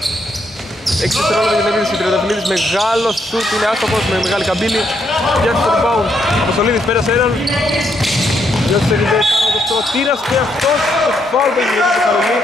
6 δευτερόλεπτα για την επίθεση. Τριανταφυλλίδης, μεγάλο σουτ, είναι άστοχος με μεγάλη καμπύλη. Διάθεση το rebound, Αποστολίδης πέρασε έναν. Διάθεση έχει δέσει πάνω το στρωτήρας και αυτός το φάουλ που έχει γίνει στο Χαρολί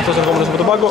Αυτός ερχόμενος από τον πάγκο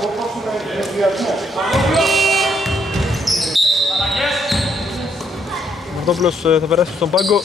Μαρτόπουλος θα περάσει στον πάγκο.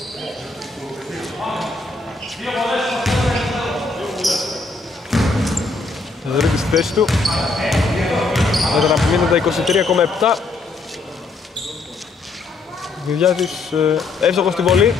Θα βρει στη θέση του. Με τα απομείνοντα 23,7 Βιδιάτης ε, εύστοχος στη βολή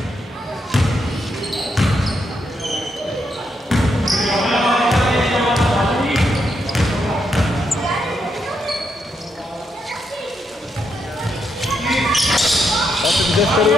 Πάσε τη δεύτερη.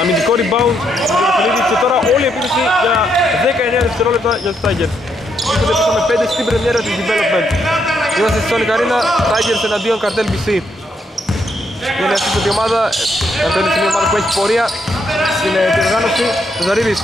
Αμυντικό rebound και τώρα όλη η επίθεση για 19 δευτερόλεπτα για τους Tigers. Είμαστε πίσω με 5 στην πρεμιέρα της Development. Είμαστε στη Sonic Arena, Tigers εναντίον Cartel BC Είναι αυτή η ομάδα, Cartel είναι μια ομάδα που έχει πορεία στην διοργάνωση Ο Ζαρίδης.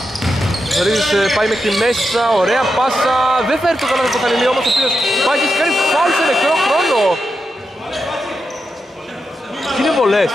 Ο Ζαρίδης πάει μέχρι μέσα, ωραία πάσα, δεν φέρει το καλά το Χαλιλί όμως ο οποίος πάει και κάνει φάουλ σε νεκρό χρόνο. Τι είναι βολές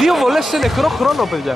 Δύο βολές σε νεκρό χρόνο παιδιά.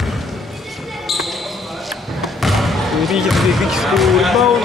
Πήγε για τη διεκδίκηση του rebound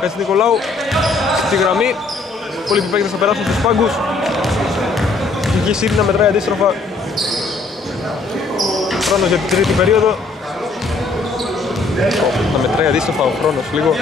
Κάτσε Νικολάου στη γραμμή. Όλοι οι παίκτες θα περάσουν στους πάγκους. Αρχίσει ήδη να μετράει αντίστροφα. Χρόνος για την τρίτη περίοδο. Να μετράει αντίστροφα ο χρόνος, λίγο.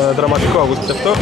Ε, δραματικό ακούστηκε αυτό.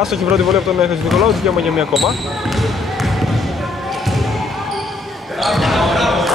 Άστοχη πρώτη βολή από τον Χρυσή Νικολάου, δικαίωμα για μία ακόμα.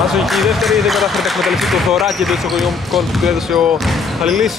Άστοχη η δεύτερη, δεν κατάφερε να εκμεταλλευτεί το δωράκι του εισαγωγικών που του έδωσε ο Χαλιλής.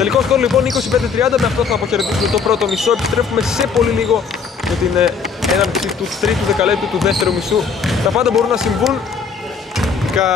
Τελικός σκορ λοιπόν 25-30, με αυτό θα αποχαιρετήσουμε το πρώτο μισό. Επιστρέφουμε σε πολύ λίγο με την ε, έναρξη του τρίτου δεκαλέπτου του δεύτερου μισού. Τα πάντα μπορούν να συμβούν. Ειδικά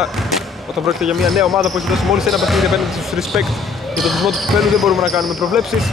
όταν πρόκειται για μια νέα ομάδα που έχει δώσει μόλις ένα παιχνίδι απέναντι στους respect για τον θεσμό του κυπέλου δεν μπορούμε να κάνουμε προβλέψεις.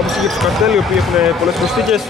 Όπως και για τους καρτέλ οι οποίοι έχουν πολλές προσθήκες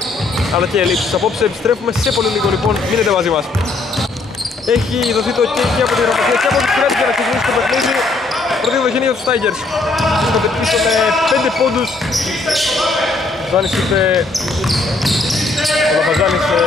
αλλά και ελλείψεις. Απόψε επιστρέφουμε σε πολύ λίγο λοιπόν, μείνετε μαζί μας. Έχει δοθεί το ok και από τη γραμματεία και από τους Reds για να ξεκινήσει το παιχνίδι. Πρώτη δοχή για τους Tigers. Βρίσκονται πίσω με 5 πόντους. Ο Ζάνης είπε... Ο Λαφαζάνης ε,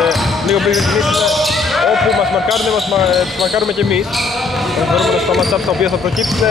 λίγο πριν ξεκινήσουμε όπου μας μαρκάρουν, μας μα, τους μαρκάρουμε και εμείς. Αναφέρομαι στα matchups τα οποία θα προκύψουν.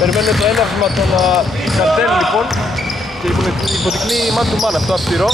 Περιμένουμε το έναυσμα των καρτέλ λοιπόν και υποδεικνύει man to man αυτό αυστηρό.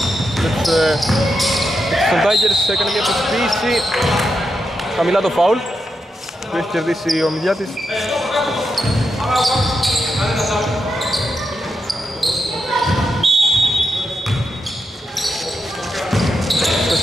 Στον Tigers έκανε μια προσποίηση χαμηλά το φάουλ που έχει κερδίσει ο Μηδιάτης.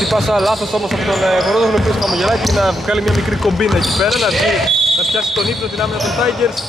Σωστή πάσα λάθος όμως από τον Κορόδογλου ο οποίος χαμογελάει και να βγάλει μια μικρή κομπίνα εκεί πέρα να, βγει, να πιάσει τον ύπνο την άμυνα των Tigers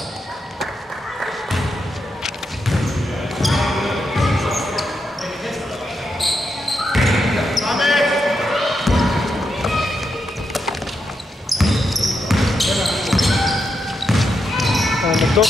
αυτό.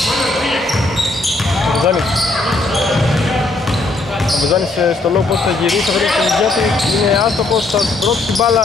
Ο Μπεζάνης. Ο Μπεζάνης στο λόγο πώς θα γυρίσει αυτή τη του είναι άστοχος, θα πρόξει την μπάλα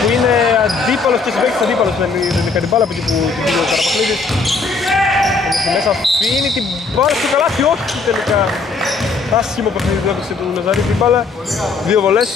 που είναι αντίπαλος και συμπαίκτης αντίπαλος δεν είναι κάτι μπάλα που την πήγε ο Καραπακλίδης μέσα αφήνει την μπάλα στο καλάθι, όχι τελικά. Άσχημο παιχνίδι που έπαιξε του Λαζαρή την μπάλα. Δύο βολές.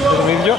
Για τον ίδιο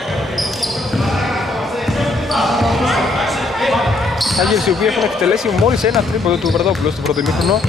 Άγγελς οι οποίοι έχουν εκτελέσει μόλις ένα τρίποδο του Βραδόπουλου στο πρώτο ημίχρονο.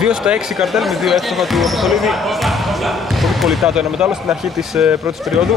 2 στα 6 καρτέλ με 2 εύστοχα του Αποστολίδη. Πολύ πολιτά το ένα μετάλλο στην αρχή της ε, πρώτης περίοδου.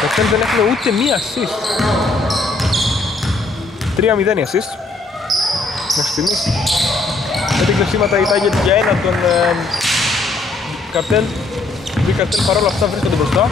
Το καρτέλ δεν έχουν ούτε μία assist. 3-0 η assist. Μέχρι στιγμής με την κλεψίματα η Τάγκετ για ένα τον ε, καρτέλ. Οι καρτέλ παρόλα αυτά βρίσκονται μπροστά.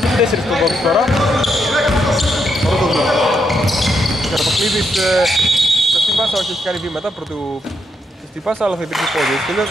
4 στον πρώτο τώρα Καρπακλίδης στην πάσα όχι έχει κάνει βήματα πρωτού στην πάσα αλλά θα υπήρχε πόδι τέλος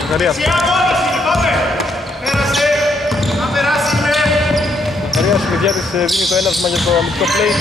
Ζαχαρίας. Ζαχαρίας η παιδιά της δίνει το έναυσμα για το αμυντικό play.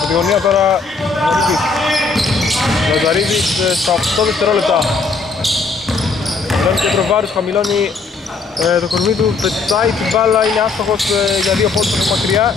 Με τη γωνία τώρα Λαζαρίδης. Λαζαρίδης στα 8 δευτερόλεπτα Κάνει κέντρο βάρους, χαμηλώνει ε, το κορμί του, πετάει την μπάλα, είναι άστοχος ε, για δύο πόντους από μακριά.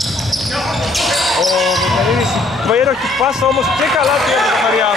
Ο Βεγγαλίδης υπέροχη πάσα όμως και καλά του για τον Ζαχαριά.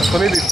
Αστονίδης.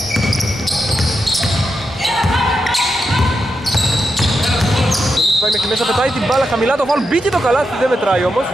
Πάει μέχρι μέσα, πετάει την μπάλα χαμηλά, το βάλ μπήκε το καλάθι, δεν μετράει όμως.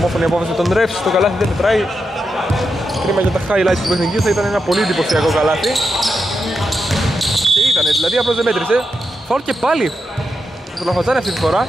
Ομόφωνη απόφαση τον ρεύση στο καλάθι δεν μετράει. Κρίμα για τα highlights του παιχνιδιού θα ήταν ένα πολύ εντυπωσιακό καλάθι. Και ήταν, δηλαδή απλώς δεν μέτρησε. Φαουλ και πάλι. Το λαφαζάνε αυτή τη φορά.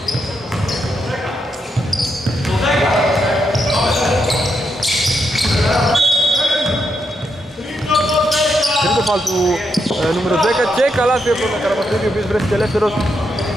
Τρίτο φαλ του ε, νούμερο 10 και καλάθι από τον Καραπαθίδη ο οποίος βρέθηκε ελεύθερος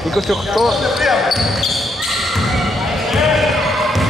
28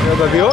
32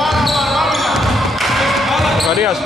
Ζαχαρίας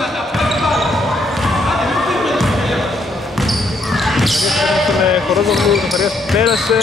Στον Χορόδοβλου, ο Ζαχαρίας πέρασε.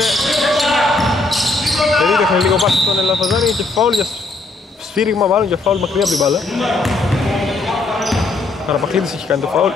Περίδεχνε λίγο πάση στον Ελαφαζάνη και φάουλ για στήριγμα μάλλον για φάουλ μακριά από την μπάλα. Καραπαχλίδης έχει κάνει το φάουλ.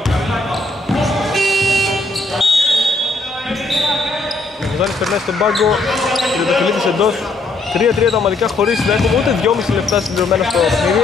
Ο Ελαφαζάνης περνάει στον πάγκο. Και ο Πετελίδης εντός 3-3 τα ομαδικά χωρίς να έχουμε ούτε 2,5 λεπτά συμπληρωμένα στο παιχνίδι.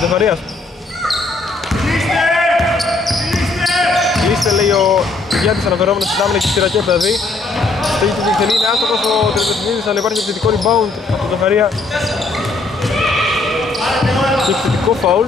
Ζεφαρίας. Κλείστε λέει ο Γιάννης αναφερόμενος στην άμυνα και στη ρακέτα δηλαδή. Στέγει την εκτελεί, είναι άστοχος ο Τερετεφιλίδης, αλλά υπάρχει επιθετικό rebound από τον Ζαχαρία. Και επιθετικό φάουλ.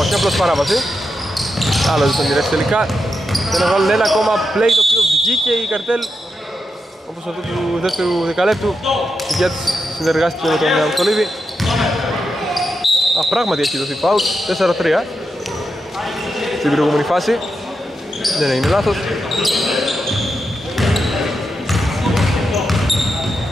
Όχι, απλώς παράβαση. Άλλος δεν τον μοιρεύει τελικά. Θέλουν να βάλουν ένα ακόμα play το οποίο βγήκε η καρτέλ όπως αυτό του δεύτερου δεκαλέπτου για τις συνεργάστηκε με τον Αποστολίδη. Α, πράγματι έχει δοθεί φάουλ, 4-3 στην προηγούμενη φάση. Δεν έγινε λάθος.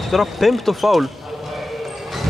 Και τώρα πέμπτο φάουλ.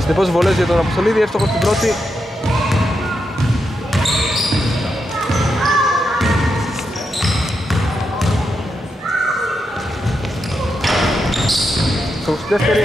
Συνεπώς βολές για τον Αποστολίδη, εύστοχος στην πρώτη. Στο δεύτερη.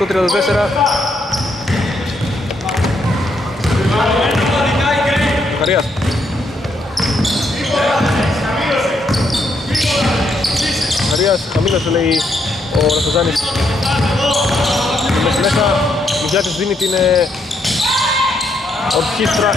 28-34. Ζαχαρίας. Ζαχαρίας, χαμήλωσε λέει ο Ραστοζάνης. Μέσα μέσα, ο Γιάτης δίνει την ε, ορχήστρα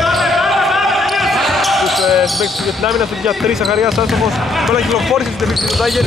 στους ε, συμπαίκτες για την άμυνα, στο για τρεις Ζαχαρίας, άστοχος. Τώρα κυκλοφόρησε στην τελική του Τάγκερ.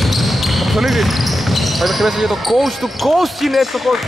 Αποστολίδης. Θα είμαστε μέσα για το coach του, coach είναι εύστοχος.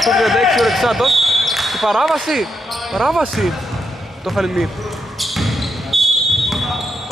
Στο 36 ο Ρεξάτος. Και παράβαση, παράβαση το Χαλιλί.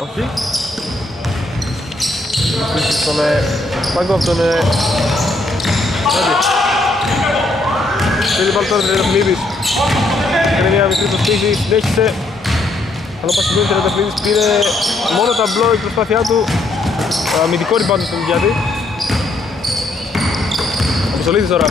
Όχι. Βρίσκει στον ε, πάγκο από τον ε, Άντι. Θέλει πάλι τώρα Τρεταφλίδης. Έκανε μια μικρή προσπίση, συνέχισε. Καλό πασιλίνο Τρεταφλίδης πήρε μόνο τα μπλό η προσπάθειά του. Αμυντικό rebound στον Γιάννη. Ο Σολίδης τώρα.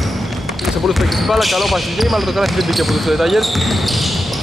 Σε πολλούς παίκτες την μπάλα, καλό πασιλίνο, αλλά το κάνει δεν μπήκε από τους Tigers.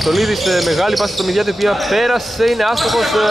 Στολίδης μεγάλη πάση στο Μηδιάτη, η οποία πέρασε, είναι άστοχος ε,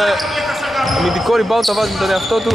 αμυντικό rebound, τα βάζει με τον εαυτό του.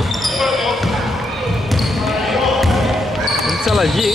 Έχει αλλαγή.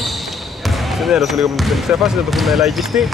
Συνέρωσε λίγο με την τελευταία φάση, δεν το έχουμε λαϊκιστεί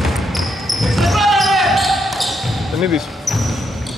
Στενίδης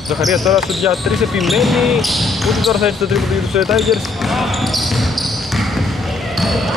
Ζαχαρίας τώρα στο για 3 επιμένει. Ούτε τώρα θα έρθει το τρίπο για τους ε, Tigers;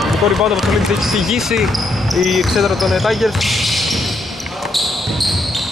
Αμυντικό rebound από το Στολίδης έχει συγγύσει η εξέδρα των ε, Tigers.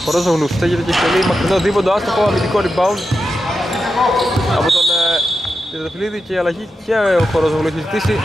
Χορόζογλου στέγεται και εκτελεί. Μακρινό δίποντο άστοχο αμυντικό rebound. Από τον Τριανταφυλλίδη και η αλλαγή και ο Χορόζογλου έχει ζητήσει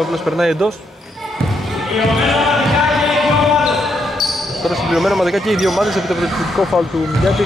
Σιδόπουλος περνάει εντός Τώρα συμπληρωμένο μαζικά και οι δύο ομάδες επί το επιθετικό φάουλ του Μιγιάτη.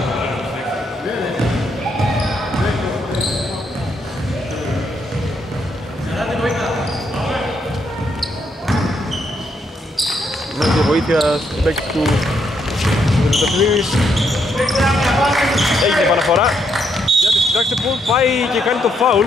Με τη βοήθεια του παίκτη του Μιζοταφλίδης. Έγινε επαναφορά. Μιγιάτης κοιτάξτε που πάει και κάνει το φάουλ.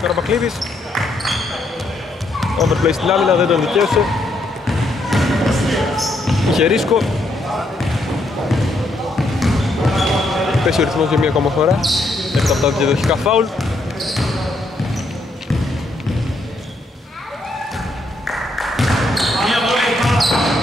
Καραμπακλίδης. Overplay στην άμυνα, δεν τον δικαίωσε. Είχε ρίσκο. Πέσει ο ρυθμός για μία ακόμα φορά. Έπειτα από τα διαδοχικά φάουλ.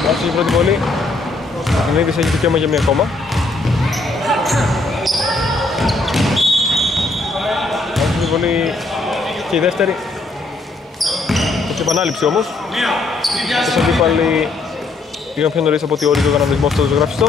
Άσο η πρώτη βολή. Ο Νίδης έχει δικαίωμα για μία ακόμα. Άσο η βολή και η δεύτερη. Έχει επανάληψη όμως. Όσο αντίπαλοι Πήγαν πιο νωρίς από ό,τι όριζε ο οργανισμός στο ζωγραφιστό.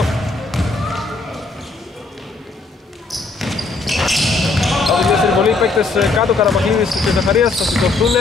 Από τη δεύτερη βολή, οι παίκτες κάτω, Καραμαχλίδης και Ζαχαρίας θα σηκωθούν.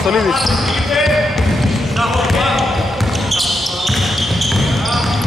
Στολίδης.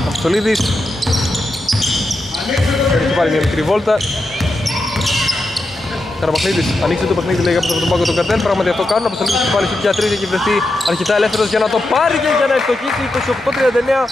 Αποστολίδης. Έχει πάρει μια μικρή βόλτα. Καραμαχνίδης ανοίξει το παιχνίδι λέει από τον πάγκο του καρτέλ. Πράγματι αυτό κάνουν. Αποστολίδης του πάλι για τρεις έχει βρεθεί αρκετά ελεύθερος για να το πάρει και για να εκτοκίσει 28-39.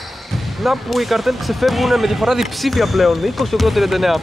Να που οι καρτέλ ξεφεύγουν με διαφορά διψήφια πλέον. 28-39.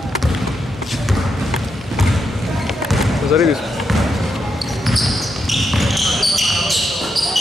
Ζαρίδης.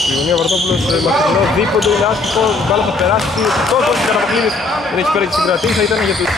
Η γωνία Βαρτόπουλος μακρινό δίποντο είναι άστοιχο, η μπάλα θα περάσει, τόσο ο Καραμαχνίδης δεν έχει πέρα και συγκρατήσει, θα ήταν για τους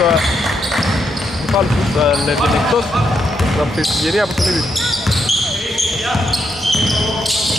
υπάλληλους που θα είναι εκτός. Να πεις στην κυρία Αποστολίδη.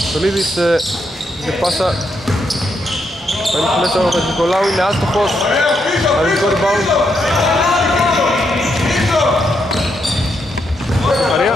Στολίδης ε, και πάσα. Πάει μέσα ο Χατζηνικολάου, είναι άστοχος. Αρνητικό rebound Μαρία.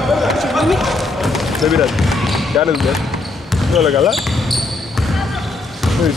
Δεν πειράζει. Κάνε δουλειά Είναι όλα καλά. Δεις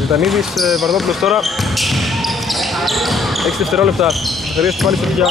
Ζητανίδης, ε, Βαρδόπουλος τώρα. 6 δευτερόλεπτα Ζαχαρίας του πάλι στο για 3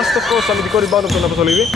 Άστοχος, αμυντικό rebound από τον Αποστολίδη.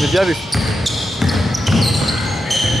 Ζητιάδης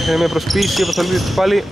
Είναι μια προσποίηση, ο Αποστολίδης του πάλι.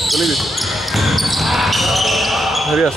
Αποστολίδης. Ζαχαρίας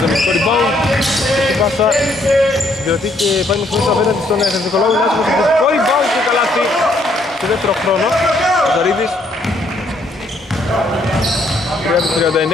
το μυστικό rebound. Την πάσα συγκρατεί και πάει με μέσα απέναντι στον Χερδικολόγου Λάσικο στο μυστικό rebound και καλάθι στο δεύτερο χρόνο ο Ζαρίδης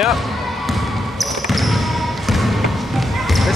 30-39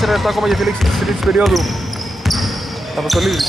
4 λεπτά ακόμα για τη λήξη της τρίτης περίοδου. Αποστολίδης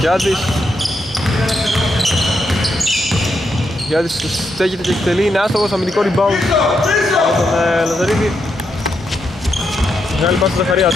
Γιάδης. Γιάννης στέκεται και εκτελεί, είναι άστοχος, αμυντικό rebound. Από τον ε, Λαζαρίδη. Μεγάλη πάση του Ζαχαρίας.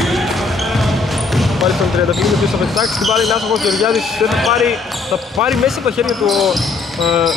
Πάλι στον 30 ο οποίος θα πετάξει την μπάλα, είναι άστοχος, ο Γεωργιάδης δεν θα πάρει, θα πάρει μέσα από τα χέρια του ο ε,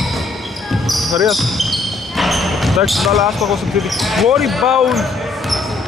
Ζαχαρίας. Εντάξει την μπάλα, άστοχος, επιθετικό rebound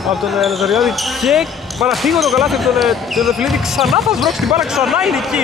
από τον ε, Λαζαριάδη και παραφύγω το καλάθι από τον Τεδεφιλίδη, ξανά θα σβρώξει την μπάλα, ξανά είναι εκεί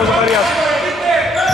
ο Ζαχαρίας.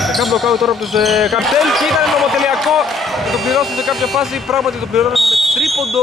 Θα κάνει blockout τώρα από τους ε, καρτέλ και ήταν νομοτελειακό να το πληρώσουν σε κάποια φάση. Πράγματι το πληρώνουν με τρίποντο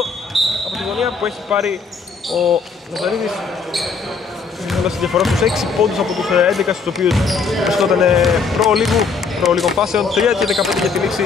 από τη γωνία που έχει πάρει ο Ναζαρίδης έχοντας τη διαφορά στους 6 πόντους από τους 11 στους οποίους βρισκόταν προ λίγου, προ λίγων φάσεων 3 και 15 για τη λήξη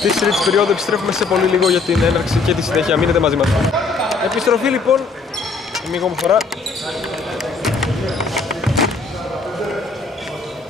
της τρίτης περίοδου. Επιστρέφουμε σε πολύ λίγο για την έναρξη και τη συνέχεια. Μείνετε μαζί μας. Επιστροφή λοιπόν. Μία ακόμα φορά.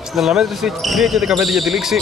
Στην αναμέτρηση 3 και 15 για τη λήξη.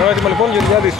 Ωραία, έτοιμα λοιπόν, Γεωργιάδης.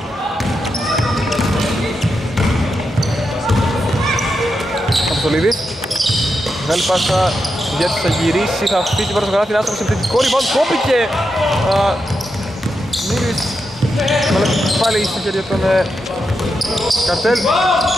Αποστολίδης. Μεγάλη πάσα γιατί θα γυρίσει, θα αφήσει την πρώτη γράφη, άστοχος επιθετικό rebound, κόπηκε Μύρης. Πάλι στα χέρια των ε, Καρτέλ.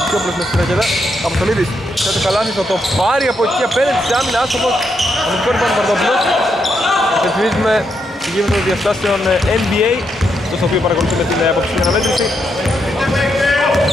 Πιο πλούς μες στην ρακέτα Αποστολίδης θα το καλάθι, θα το πάρει από εκεί απέναντι σε άμυνα άστοχος Αμυντικό rebound Βαρδόπουλος Επιθυμίζουμε τη γύρω των διαστάσεων ε, NBA στο οποίος παρακολουθούμε την ε, αποψηφία αναμέτρηση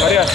Χαρίας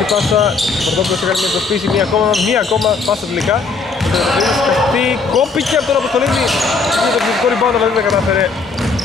αυτή πάσα, ο Πορτόπουλος έκανε μια προσποίηση, μία ακόμα, μία ακόμα πάσα τελικά. Αυτή κόπηκε από τον Αποστολίδη για το φυσικό rebound, αλλά δεν κατάφερε.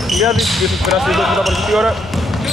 Χιλιάδης, ο οποίος έχει περάσει λίγο μετά από αρκετή ώρα.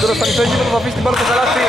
Τώρα στα μισό γύρω θα αφήσει την μπάλα στο καλάθι.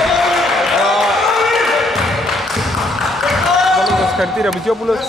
Βάλουμε συγχαρητήρια ο Μπιτζιόπουλος.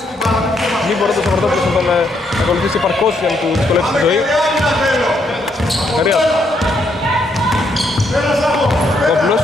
Μην μπορώντας ο Πορτόπουλος να τον ε, ακολουθήσει επαρκώς για να του δυσκολέψει τη ζωή. Χαρία. Πορτόπουλος.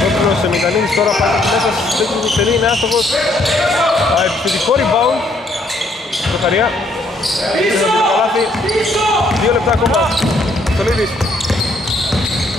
Πέτρος σε Μηταλίνης τώρα πάει μέσα στη θέση του Μιχτελή, είναι άστοχος. Επιθετικό rebound. Στο Χαρία είναι το καλάθι δύο λεπτά ακόμα. Στολίδης.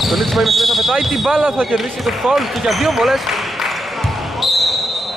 Στολίδης πάει μέσα μέσα πετάει την μπάλα θα κερδίσει το foul και για δύο βολές.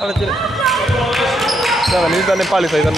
Αλλά και να μην ήταν πάλι θα ήταν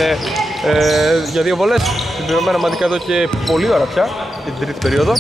ε, για δύο βολές συμπληρωμένα μαντικά εδώ και πολύ ώρα πια για την τρίτη περίοδο.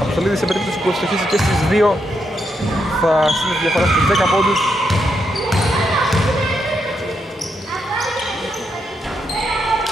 Αποστολίδη σε περίπτωση που ευστοχίσει και στις δύο θα στείλει τη διαφορά στους 10 πόντους.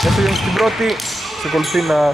Έφυγε στην πρώτη, ξεκολουθεί να α,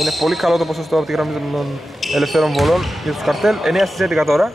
είναι πολύ καλό το ποσοστό από τη γραμμή των ελευθέρων βολών για τους καρτέλ, 9 στις 11 τώρα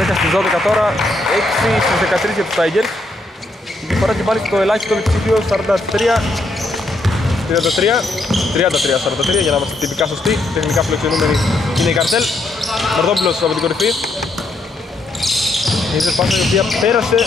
10 στις 12 τώρα, 6 στις 13 για τους Tigers η διαφορά και πάλι στο ελάχιστο διψήφιο 43 33 33-43 για να είμαστε τυπικά σωστοί τεχνικά φιλοξενούμενοι είναι η καρτέλ Μορδόπουλος από την κορυφή Είδε πάσα η οποία πέρασε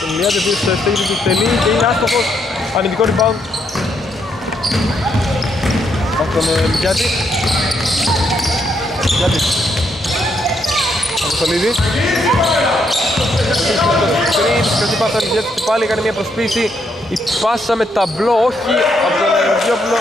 Τον Ηλιάδη, ο οποίος ε, στέκεται του εκτελεί και είναι άστοχος. Αμυντικό rebound. Από τον ε, Μικιάτη. Μικιάτης. Αποστολίδης. Σκρατή πάσα Μικιάτης και πάλι έκανε μια προσποίηση. Η πάσα με ταμπλό, όχι από τον Γεωργιόπουλο.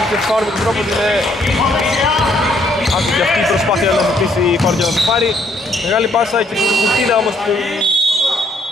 Είχε φάουλ με τον τρόπο ότι είναι άκου και αυτή η προσπάθεια να ζητήσει η φάουλ για να το πάρει. Μεγάλη πάσα και η κουτίνα όμως του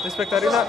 Δεσπεκταρίνα.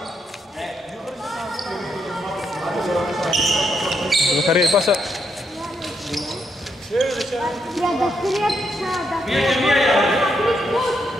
Ζαχαρία η πάσα. 33-40.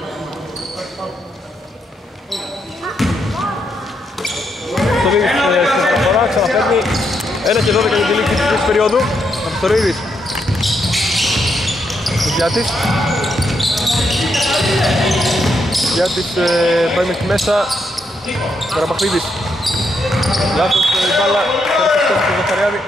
Αποστολίδης ε, στην προφορά, ξαναφέρνει 1 και 12 για τη λήξη της τρίτης περίοδου. Αποστολίδης. Γιάτης. Γιάτης ε, πάει μέχρι μέσα. Καραπαχλίδης. Λάθος ε, η μπάλα. Καραπαχλίδης στον Ζαχαριάδη.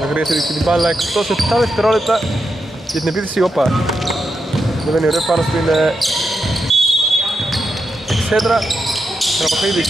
Ζαχαρίας έδειξε την μπάλα εκτός 7 δευτερόλεπτα για την επίθεση όπα. Δεν είναι ωραίο πάνω στην ε, εξέδρα. Καραπαχλίδης.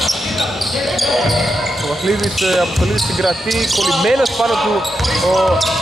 Ο Βασλίδης ε, Αποστολίδης συγκρατεί, κολλημένος πάνω του ο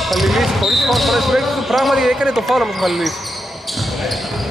Χαλιλής χωρίς φάουλ φορές του έξω του πράγματι έκανε το φάουλ όμως ο Χαλιλής.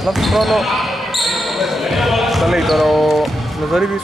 Λάθος χρόνο. Τα λέει τώρα ο Λαζαρίδης.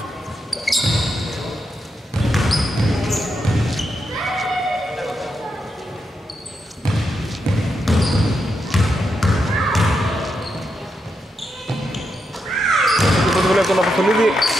Το πρώτο βολή από τον Αποστολίδη ο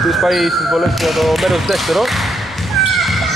οποίος πάει στις βολές για το μέρος δεύτερο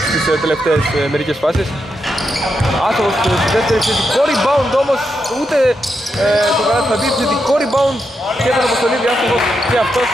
στις ε, τελευταίες ε, μερικές φάσεις. Άσοβος στη δεύτερη θετικό rebound όμως ούτε ε, το καλάθι θα μπει θετικό rebound και τον Αποστολίδη Άσοβος και αυτός.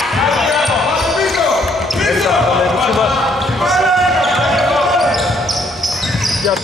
Για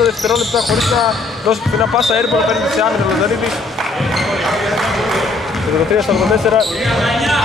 3.40 δευτερόλεπτα χωρίς να δώσει την πάσα airball παίρνει σε άμυνα Λοδονίδη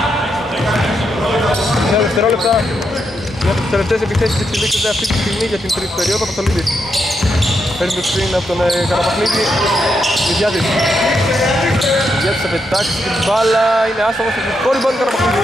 83-44 μια δευτερόλεπτα. Μια από τις τελευταίες επιθέσεις εξελίσσεται αυτή τη στιγμή για την τρίτη περίοδο. Από το Λίδης παίρνει το screen από τον ε, Καραπαχνίδη Λιδιάδης Λιδιάδης θα πετάξει την μπάλα. Είναι Καραπαχνίδη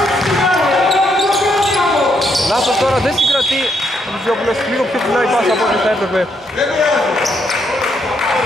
Λάθος τώρα δεν συγκρατεί. Ο Μιζιόπουλος λίγο πιο πουλάει πάσα από ό,τι θα έπρεπε.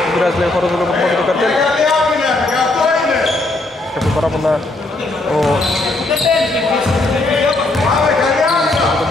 Δεν πειράζει λέει ο από το καρτέλ. Παράπονα ο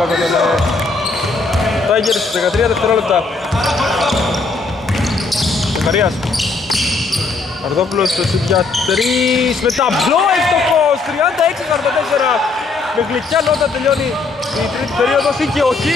από τον πάγκο των Tigers 13 δευτερόλεπτα. Ζαχαρίας. Αρδόπουλος στο σουτ για 3 με ταμπλό ευτοχός 36-44 με γλυκιά νότα τελειώνει η τρίτη περίοδος. Ή και όχι.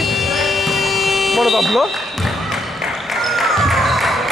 Μόνο ταμπλό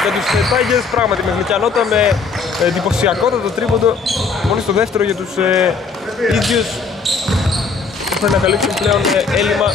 για τους ε, Tigers πράγματι με γλυκιά νότα με εντυπωσιακότατο τρίποντο. Μόλις το δεύτερο για τους ε, ίδιους έχουν να καλύψουν πλέον ε, έλλειμμα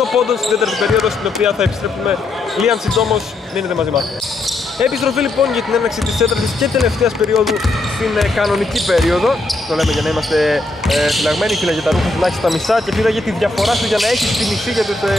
8 πόντων στην τέταρτη περίοδο στην οποία θα επιστρέφουμε λίγαν συντόμως μείνετε μαζί μας. Επιστροφή λοιπόν για την έναρξη της τέταρτης και τελευταίας περίοδου στην ε, κανονική περίοδο. Το λέμε για να είμαστε ε, φυλαγμένοι, φύλαγε τα ρούχα τουλάχιστον στα μισά. Και φύλαγε τη διαφορά του για να έχεις τη μισή για τους ε,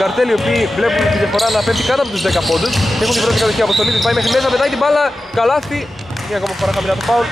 καρτέλοι οι οποίοι βλέπουν τη διαφορά να πέφτει κάτω από τους 10 πόντους. Έχουν την πρώτη κατοχή αποστολή της πάει μέχρι μέσα, πετάει την μπάλα, καλάθι. Μια ακόμα φορά χαμηλά το φάουλ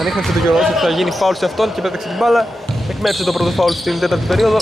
Ανείχνευσε το γεγονός ότι θα γίνει φάουλ σε αυτόν και πέταξε την μπάλα εκμέψε το πρώτο φάουλ στην τέταρτη περίοδο.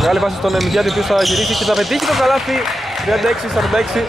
Μεγάλη βάση στον Μιγιάτη ο οποίος θα γυρίσει και θα πετύχει το καλάθι. 36-46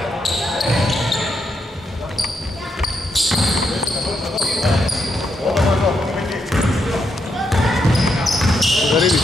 Ζαρίδης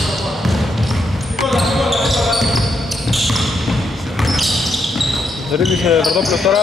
Ζαρίδης ε, Βερδόπουλος τώρα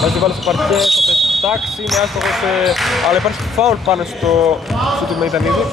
Βάζει την μπάλα στο παρκέ, θα πετάξει, είναι άστοχος ε, αλλά υπάρχει φάουλ πάνω στο σου του Μεϊτανίδη.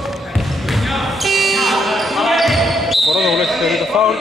Το Κορόδο βλέπει θεωρεί το φάουλ.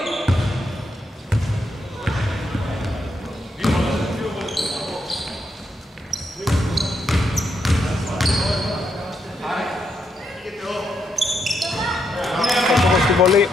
Άστοχος στη βολή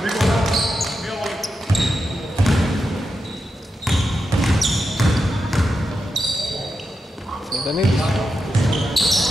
Μεϊτανίδης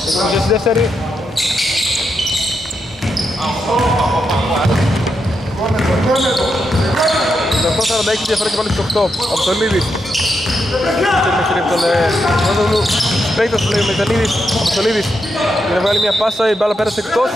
Έχουμε και στη δεύτερη Το 46 διαφορά και πάλι στο 8 από το Λίδης με χέρι από τον Ρόδογλου. Παίκτος που λέει ο Μεζανίδης, ο Αποστολίδης. Για να βγάλει μια πάσα, η μπάλα πέρασε εκτός.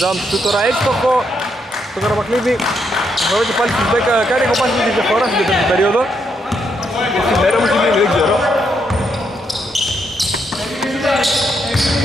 Jump του τώρα έξοχο το Καραπακλίδη. Θεωρώ και πάλι στους 10 κάνει έχω πάσει τη διαφορά στην τέταρτη περίοδο. Στην μέρα μου γίνει, δεν ξέρω.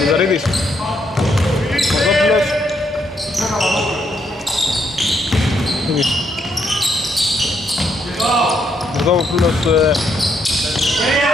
Ζαρίδης. Μαρδόπουλος. Μινής. Μαρδόπουλος ε,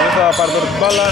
δεν θα πάρει τώρα την μπάλα.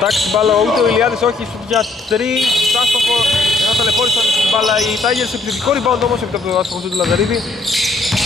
Θα πετάξει την μπάλα ούτε ο Ηλιάδης, όχι σου για τρεις. Άστοχο, ένα ταλαιπώρησαν την μπάλα οι Tigers. Επιθετικό rebound όμως από το άστοχο του Λαζαρίδη.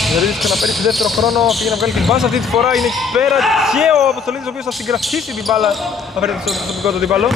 Λαζαρίδης ξαναπαίρνει στη δεύτερο χρόνο, πήγε να βγάλει την μπάσα. Αυτή τη φορά είναι εκεί πέρα και ο Αποστολίδης ο οποίος θα συγκρατήσει την μπάλα. Θα φέρει στο προσωπικό του αντίπαλο.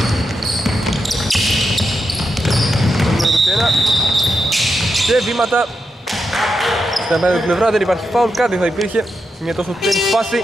Και βήματα στην απέναντι πλευρά δεν υπάρχει φάουλ, κάτι θα υπήρχε σε μια τόσο τέλη φάση.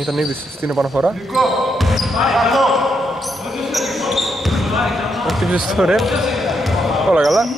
Μην ήταν ήδη στην επαναφορά. Χτύπησε στο ρεμ. Όλα καλά.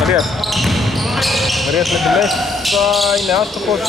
Μαρίας. Μαρίας με τη μέσα, είναι άστοχος.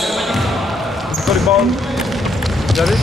Το rebound. Δηλαδή.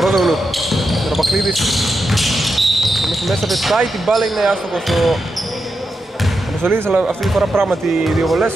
Ρόδογλου. Ρομπακλίδης. Μέχρι μέσα πετάει την μπάλα, είναι άστοχος ο Αποστολίδης, αλλά αυτή τη φορά πράγματι δύο βολές.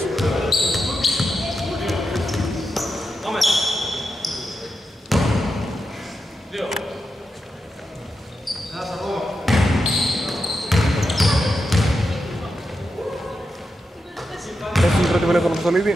Έχει η πρώτη βολή από τον Αποστολίδη.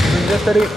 Η δεύτερη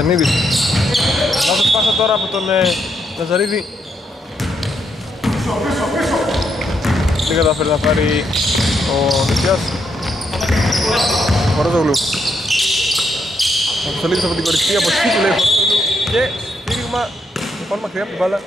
Μηδανίδης. Λάθος πάσα τώρα από τον ε, Λαζαρίδη. Δεν κατάφερε να πάρει ο Νησιάς. Χορόδογλου. Αποστολίδης από την κορυφή, από εκεί του λέει Χορόδογλου. Και στήριγμα, πάνω μακριά από την μπάλα.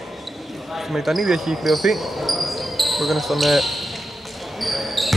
Στη Μεϊτανίδη έχει χρεωθεί. Που έκανε στον ε,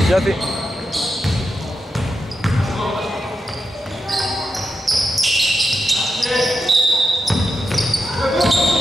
Γιάτη.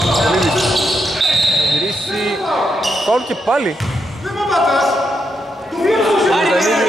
Αποστολίδης. Θα γυρίσει. Φάουλ και πάλι. Μεϊτανίδη.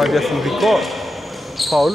Αδιαθυντικό φάουλ.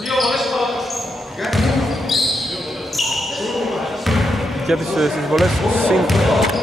Για τις, ε, στις βολές συν και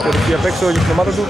το απ' έξω για την ομάδα του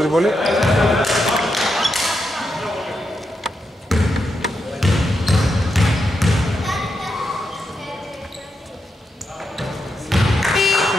Άσου την πρώτη βολή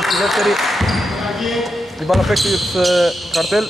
Στη δεύτερη την μπάλα παίξει για τους ε, καρτέλ.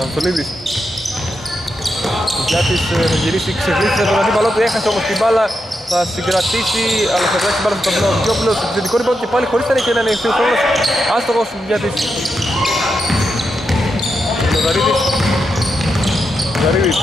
Ανατολίδης. Ο Γιάτης ε, θα γυρίσει ξεβλήθηκε τον αντίπαλό του, έχασε όμως την μπάλα. Θα συγκρατήσει, αλλά θα βγάλει την μπάλα στον Παυλό Δικιόπουλος. Επιθετικό rebound και πάλι χωρίς να και να ανοιχτεί ο χρόνος. Άστοχος ο Γιάτης. Λοδαρίδης. Λοδαρίδης.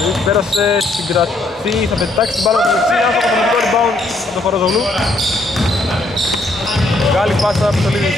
Λοδαρίδης πέρασε, συγκρατεί, θα πετάξει την μπάλα του δεξί. Άστοχος το μυθικό rebound από τον Χοροδογλού. Μεγάλη πάσα από το Λίδης.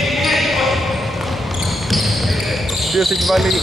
Ο οποίος έχει βάλει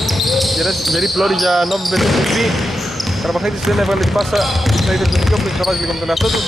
γερές- γερή πλώρη για νόμιμη πεντή. Καραπαχίδης δεν έβαλε την πάσα. Θα είδε το Δικιόπουλος να βάζει λίγο με τον εαυτό του.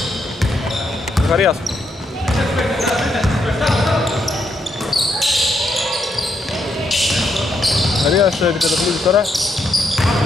Ζαχαρίας. Ζαχαρίας ε, την καταφύγει τώρα.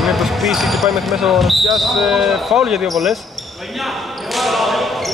Είναι προσπίση και πάει μέχρι μέσα ο Νοσιάς. Ε, φάουλ για δύο βολές.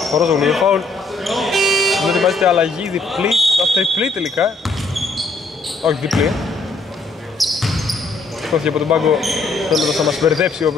Χωρός ο φάουλ. Ενώ ετοιμάζεται αλλαγή διπλή, α, τριπλή τελικά. Όχι διπλή. Σηκώθηκε από τον πάγκο θέλοντας να μας μπερδέψει ο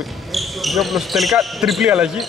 Διόπουλος. Τελικά τριπλή αλλαγή.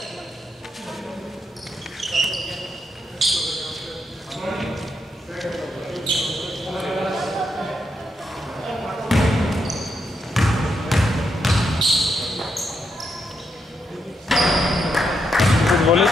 Βολή.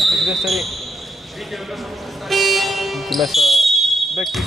Αυτή τη δεύτερη. Εκεί μέσα παίκτης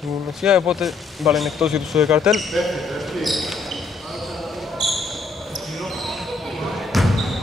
του Μεσιά, οπότε η μπάλα είναι εκτός για τους ε, καρτέλ.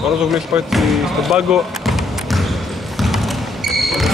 Ο Ρόζογλου έχει πάει στον πάγκο.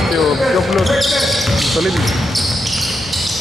Και ο Πιόπουλος, ο Στολίδης,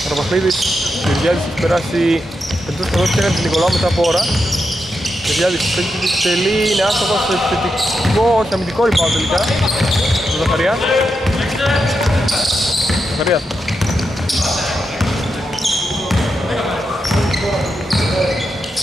ο Ραπαθλίδης, ο Γεωργιάδης έχει περάσει εντός ποδός και έκανε την Νικολάου μετά από ώρα. Ο Γεωργιάδης τελεί, είναι άστοχος, επιθετικό, όχι αμυντικό rebound τελικά. Ο Ζαχαριά. Ζαχαρίας.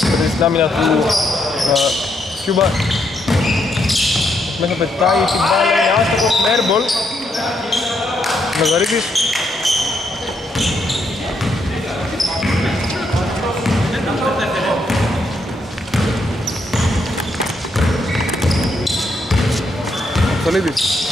Πέτρε στην άμυνα του Κιούμπα. Μέσα πετάει την μπάλα, είναι άστοχος με airball. Μεγαρίδης. Στολίδης.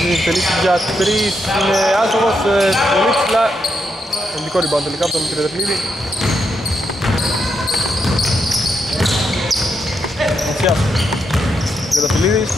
Έχει θελήσει για τρεις, είναι άστοχος, ε, πολύ ψηλά. Ελληνικό rebound τελικά από τον Κρετεφλίδη. Μαξιάς. Κρετεφλίδης.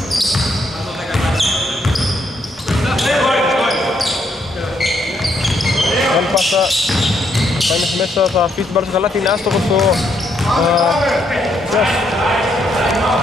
Άλλη πάσα. Πάει μέχρι μέσα, θα αφήσει την μπάλα στο καλάθι, είναι άστοχος ο... Μαξιάς.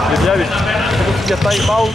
Γεδιάδης. Έχει για time out.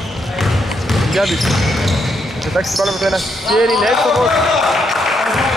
Γεδιάδης. Κοιτάξει την μπάλα με το ένα χέρι, είναι εύστοχος.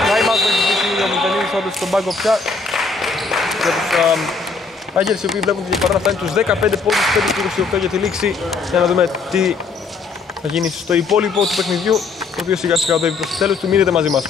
Time out που έχει ζητήσει ο Μιτελίδης όντως στον πάγκο πια. Για τους Άγγελς οι οποίοι βλέπουν τη διαφορά να φτάνει τους 15 πόντους 5 28 για τη λήξη. Για να δούμε τι θα γίνει στο υπόλοιπο του παιχνιδιού το οποίος σιγά σιγά οδεύει προς το τέλος του. Μείνετε μαζί μας.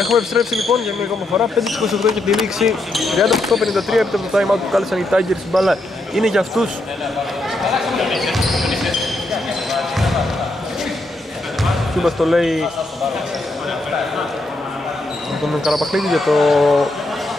Έχουμε επιστρέψει λοιπόν για μια ακόμα φορά 5-28 για τη λήξη 38-53 έπειτα από το time out που κάλεσαν οι Tigers η μπάλα είναι για αυτούς Κιούμπας το λέει με τον Καραπακλίδη για το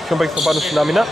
ποιον παίξει το πάνω στην άμυνα.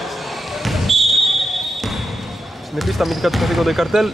Συνεπείς τα αμυντικά του καθήκοντα η καρτέλ.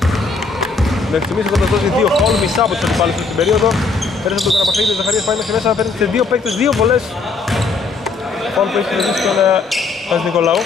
Μέχρι στιγμής έχοντας δώσει δύο φάουλ μισά από τους αντιπάλους στην περίοδο. Πέρασε από τον Καραπακλίδη, ο Ζαχαρίας πάει μέχρι μέσα, παίρνει σε δύο παίκτες, δύο βολές. Φάουλ που έχει κερδίσει τον Πας Νικολάου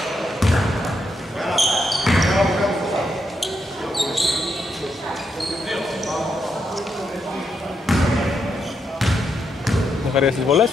Ζαχαρίας στις βολές.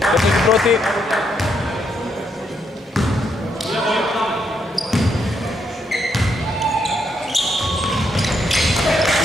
Έφτασε την πρώτη.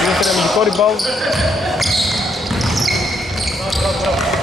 Δεύτερη αμυντικό rebound.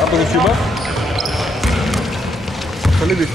Από τον Σιούμπα Σολίδης.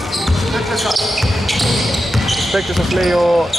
Παίκτες σας λέει ο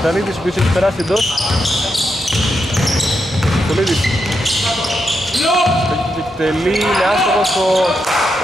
Ιταλίδης ο οποίος έχει περάσει εντός. Σολίδης Εκτελεί, είναι άστοχος ο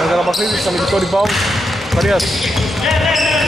Γαλαπαθίδης, αμυντικό rebound. Ζαχαρίας.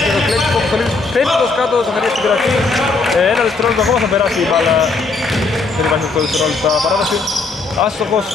Και το κλέψει που Αποστολής πέφτοντας κάτω ο Ζαχαρίας στην γραφή ε, ένα δευτερόλεπτο ακόμα θα περάσει η μπάλα. Δεν υπάρχει αυτό δευτερόλεπτα παράδοση. Άστοχος.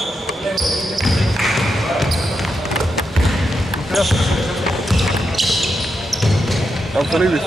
Αποστολίδης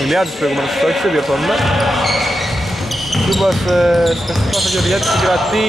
Ηλιάδης προηγούμενος στο έχεις, διορθώνουμε Κούμπας σκαστικά και ο Ηλιάδης συγκρατεί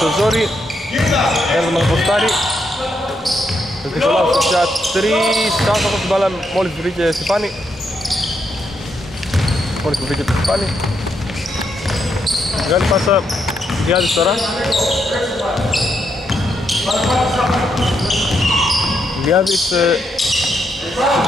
το ζόρι Κάνει τον αποστάρι ο Νικολάους για τρεις άστοχος την μπάλα μόλις που βρήκε Στεφάνη. Μόλις που βρήκε το Στεφάνη. Μεγάλη πάσα Διάδης τώρα. Διάδης ε,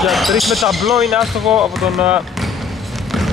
για τρεις με ταμπλό είναι άστοχο από τον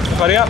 Στεφαρία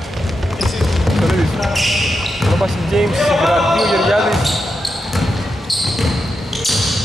Στολίδης Το πάση James συγκρατεί ο Γεωργιάδης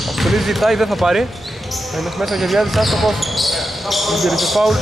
Αποστολής ζητάει δεν θα πάρει είναι μέσα ο Γεωργιάδης άστοχος Δεν πήρε φάουλ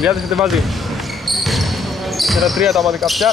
Λιάδης κατεβάζει. 4-3 τα ομαδικά πια.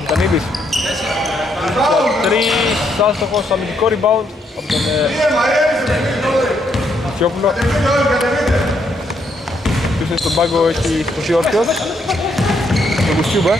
Μητανίδης. Για τρεις, άστοχος, αμυντικό rebound από τον ε, Τσιόπουλο. Ποιος είναι στον πάγκο έχει χτυπήσει όρθιος. Τον Κουσιούμπα.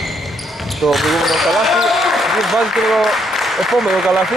Το προηγούμενο καλάθι. Και βάζει και το επόμενο καλάθι.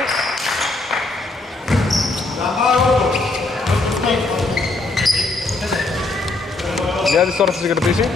Λιάδης τώρα θα συγκρατήσει.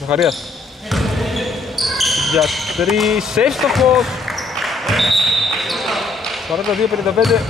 Ζαχαρίας. Για τρεις, εύστοχος. 42-55.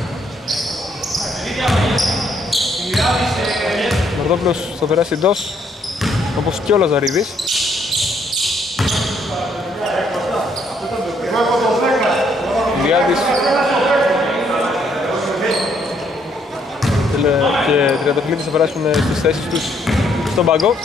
Μαρδόπουλος θα περάσει εντός, όπως και ο Λαζαρίδης. Λιάδης και Τριανταφυλλίδης θα περάσουν στις θέσεις τους στον πάγκο.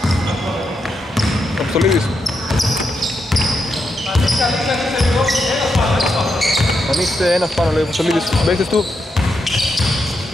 Αποστολίδης. Ανοίξτε ένας πάνω λέει ο Αποστολίδης στους παίκτες του.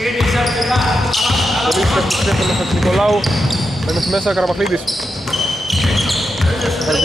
Αποστολίδης πέφτει μέσα του Νικολάου. Μένει μέσα Καραπακλίδης.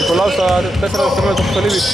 Νικολάου στα 4 δευτερόλεπτα του Αποστολίδης.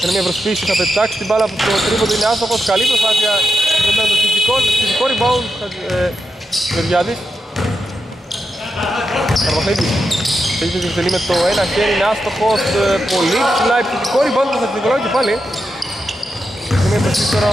Είναι μια προσποίηση, θα πετάξει την μπάλα από το τρίποντο, είναι άστοχος. Καλή προσπάθεια με το φυσικό, φυσικό rebound. Ε, Γεωργιάδης. Καρπαθίδης. Έχει τη με το ένα χέρι, είναι άστοχος, ε, πολύ ψηλά επιθετικό rebound του Νικολάου και πάλι. Είναι μια προσφύση τώρα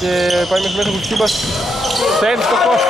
και πάει μέχρι μέσα του Τσίμπας. Σε εύστοχος.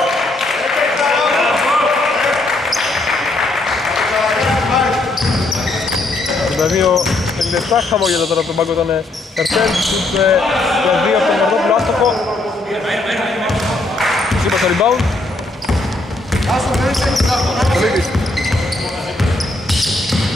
Δηλαδή ο 57 χαμόγελα τώρα από τον πάγκο τον Ερσέλ, στους 2 από τον Μερδόπουλο άστοχο. Τσίμπας στο rebound. Στολίδης.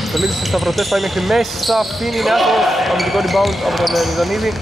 Στολίδης στους σταυρωτές πάει μέχρι μέσα, αφήνει είναι άτομο αμυντικό rebound από τον Μιζανίδη.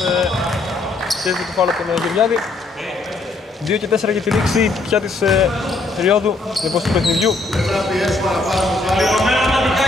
Μαρίας σχέζει το φάλο από τον Γεωργιάδη; 2 και 4 για τη λήξη πια της περίοδου, λοιπόν του παιχνιδιού.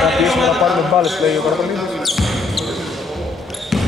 Να πιέσουμε να πάρουμε μπάλες, λέει ο Καραπολίδης.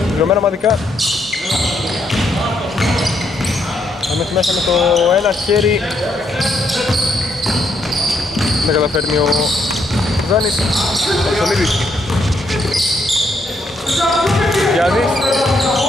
Πληρωμένα μαδικά. Θα μέσα με το ένα χέρι Δεν καταφέρνει ο Ζάνης Ο Σολίδης Γιάδης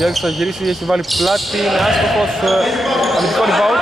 Ο Γιάδης θα γυρίσει, έχει βάλει πλάτη Είναι άστοχος ε, Αμυντικό rebound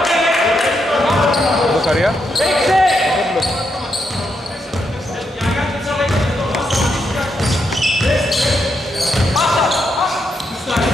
Ζαχαρία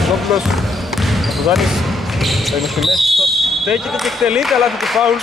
Ζόπουλος Ο Ζάνης είναι στη μέση στο στέκεται και εκτελεί καλά του φάουλ.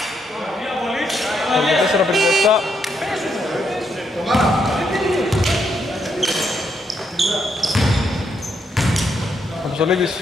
44-57. Αποστολίδης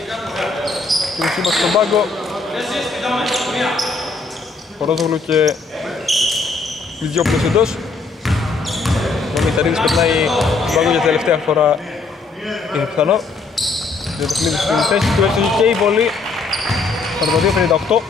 και ο Σύμπας στον πάγκο. Χορόζογλου και Λιτζιόπουλος εντός. Ο Μηταρίδης περνάει τον πάγκο για τελευταία φορά. Είναι πιθανό. Διατεχνίδης στην θέση του, έτσι και η βολή. 42-58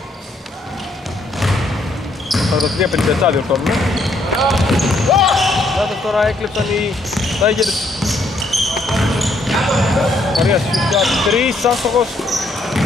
43-57 διορθώνουμε. Κάτω τώρα έκλεψαν οι Tigers Ωραία για τρεις άστοχος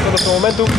Τώρα στο momentum.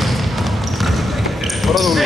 Ρόδουλου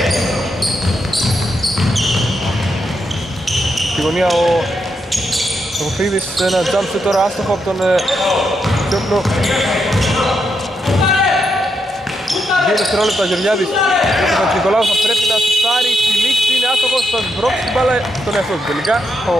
Στη γωνία ο Σοκοφίδης ένα jump τώρα άστοχο από τον Πιόπλο Δύο δευτερόλεπτα Γεωργιάδης. Ο Νικολάου θα πρέπει να σουτάρει στη λήξη Είναι άστοχος, θα σμπρώξει την μπάλα στον εαυτό του τελικά. Ο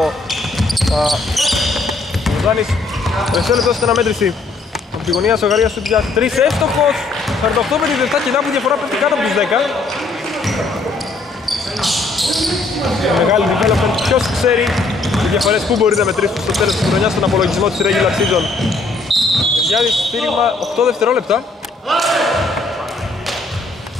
Ζάνης Μεσό λεπτό στην αναμέτρηση Από τη γωνία Σογαρίας του για 3 εύστοχος 48-57 και που διαφορά πέφτει κάτω από τους 10 Μεγάλη development, ποιος ξέρει οι διαφορές που μπορεί να μετρήσει στο τέλος της χρονιάς στον απολογισμό της regular season Γιάννης στήριγμα 8 δευτερόλεπτα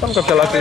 Πάμε κάποια λάθη.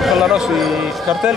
Θα χαλαρώσει η καρτέλ.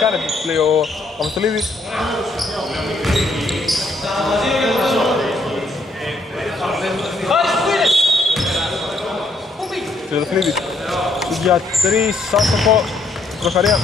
Κάνετε λέει ο Αποστολίδης. Τριανταφυλλίδης. Για τρεις, άστοχο, Προχαρία.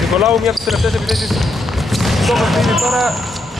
Νικολάου, μία από τις τελευταίες επιθέσεις. Το παιχνίδι τώρα,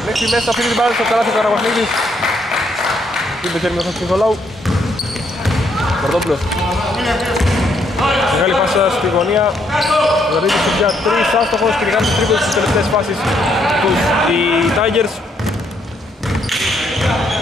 μέχρι μέσα αφήνει την μπάλα στο καλάθι ο Καραβαχνίδης. Τι πετυχαίνει μέσα στον Νικολάου. Πορτόπουλος. Μεγάλη πάσα στη γωνία. Δωρίδης για τρεις άστοχος και κάνει τρίποντες στις τελευταίες φάσεις τους οι Tigers.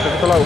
Έχει το λαού.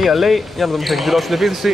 Μία λέει, για να δούμε θα εκδηλώσει την επίθεση.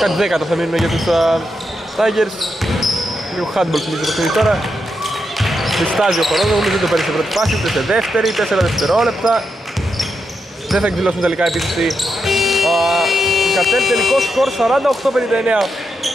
Κάτι δέκατο θα μείνουν για τους uh, Tigers. Λίγο handball θυμίζει το παιχνίδι τώρα. Διστάζει ο χρονόμος, δεν το παίρνει σε πρώτη φάση, ούτε σε δεύτερη, 4 δευτερόλεπτα. Δεν θα εκδηλώσουν τελικά επίθεση. Η Καρτέλ τελικό σκορ 48-59.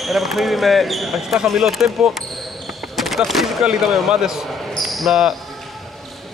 Ένα παιχνίδι με αρκετά χαμηλό τέμπο. Αρκετά physical, είδαμε ομάδες να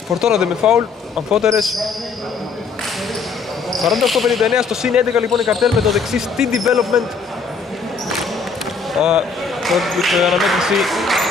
φορτώνονται με φάουλ, αμφότερες. 48-59 στο συν 11 λοιπόν η Καρτέλ με το δεξί στην development. Πρώτη αναμέτρηση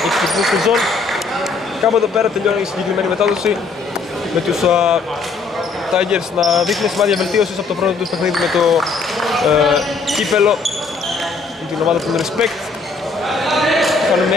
έχει ξεκινήσει σεζόν. Κάπου εδώ πέρα τελειώνει η συγκεκριμένη μετάδοση με τους uh, Tigers να δείχνουν σημάδια βελτίωσης από το πρώτο τους παιχνίδι με το uh, κύπελο με την ομάδα του Respect. Κάνουμε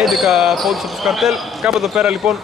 11 πόντους από τους καρτέλ. Κάπου εδώ πέρα λοιπόν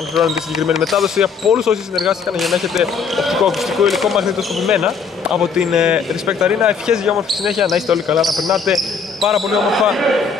ολοκληρώνουμε τη συγκεκριμένη μετάδοση από όλους όσοι συνεργάστηκαν για να έχετε οπτικό ακουστικό υλικό μαγνητοσκοπημένα από την uh, Respect Arena. Ευχές για όμορφη συνέχεια, να είστε όλοι καλά, να περνάτε πάρα πολύ όμορφα.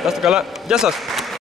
Να είστε καλά. Γεια σας!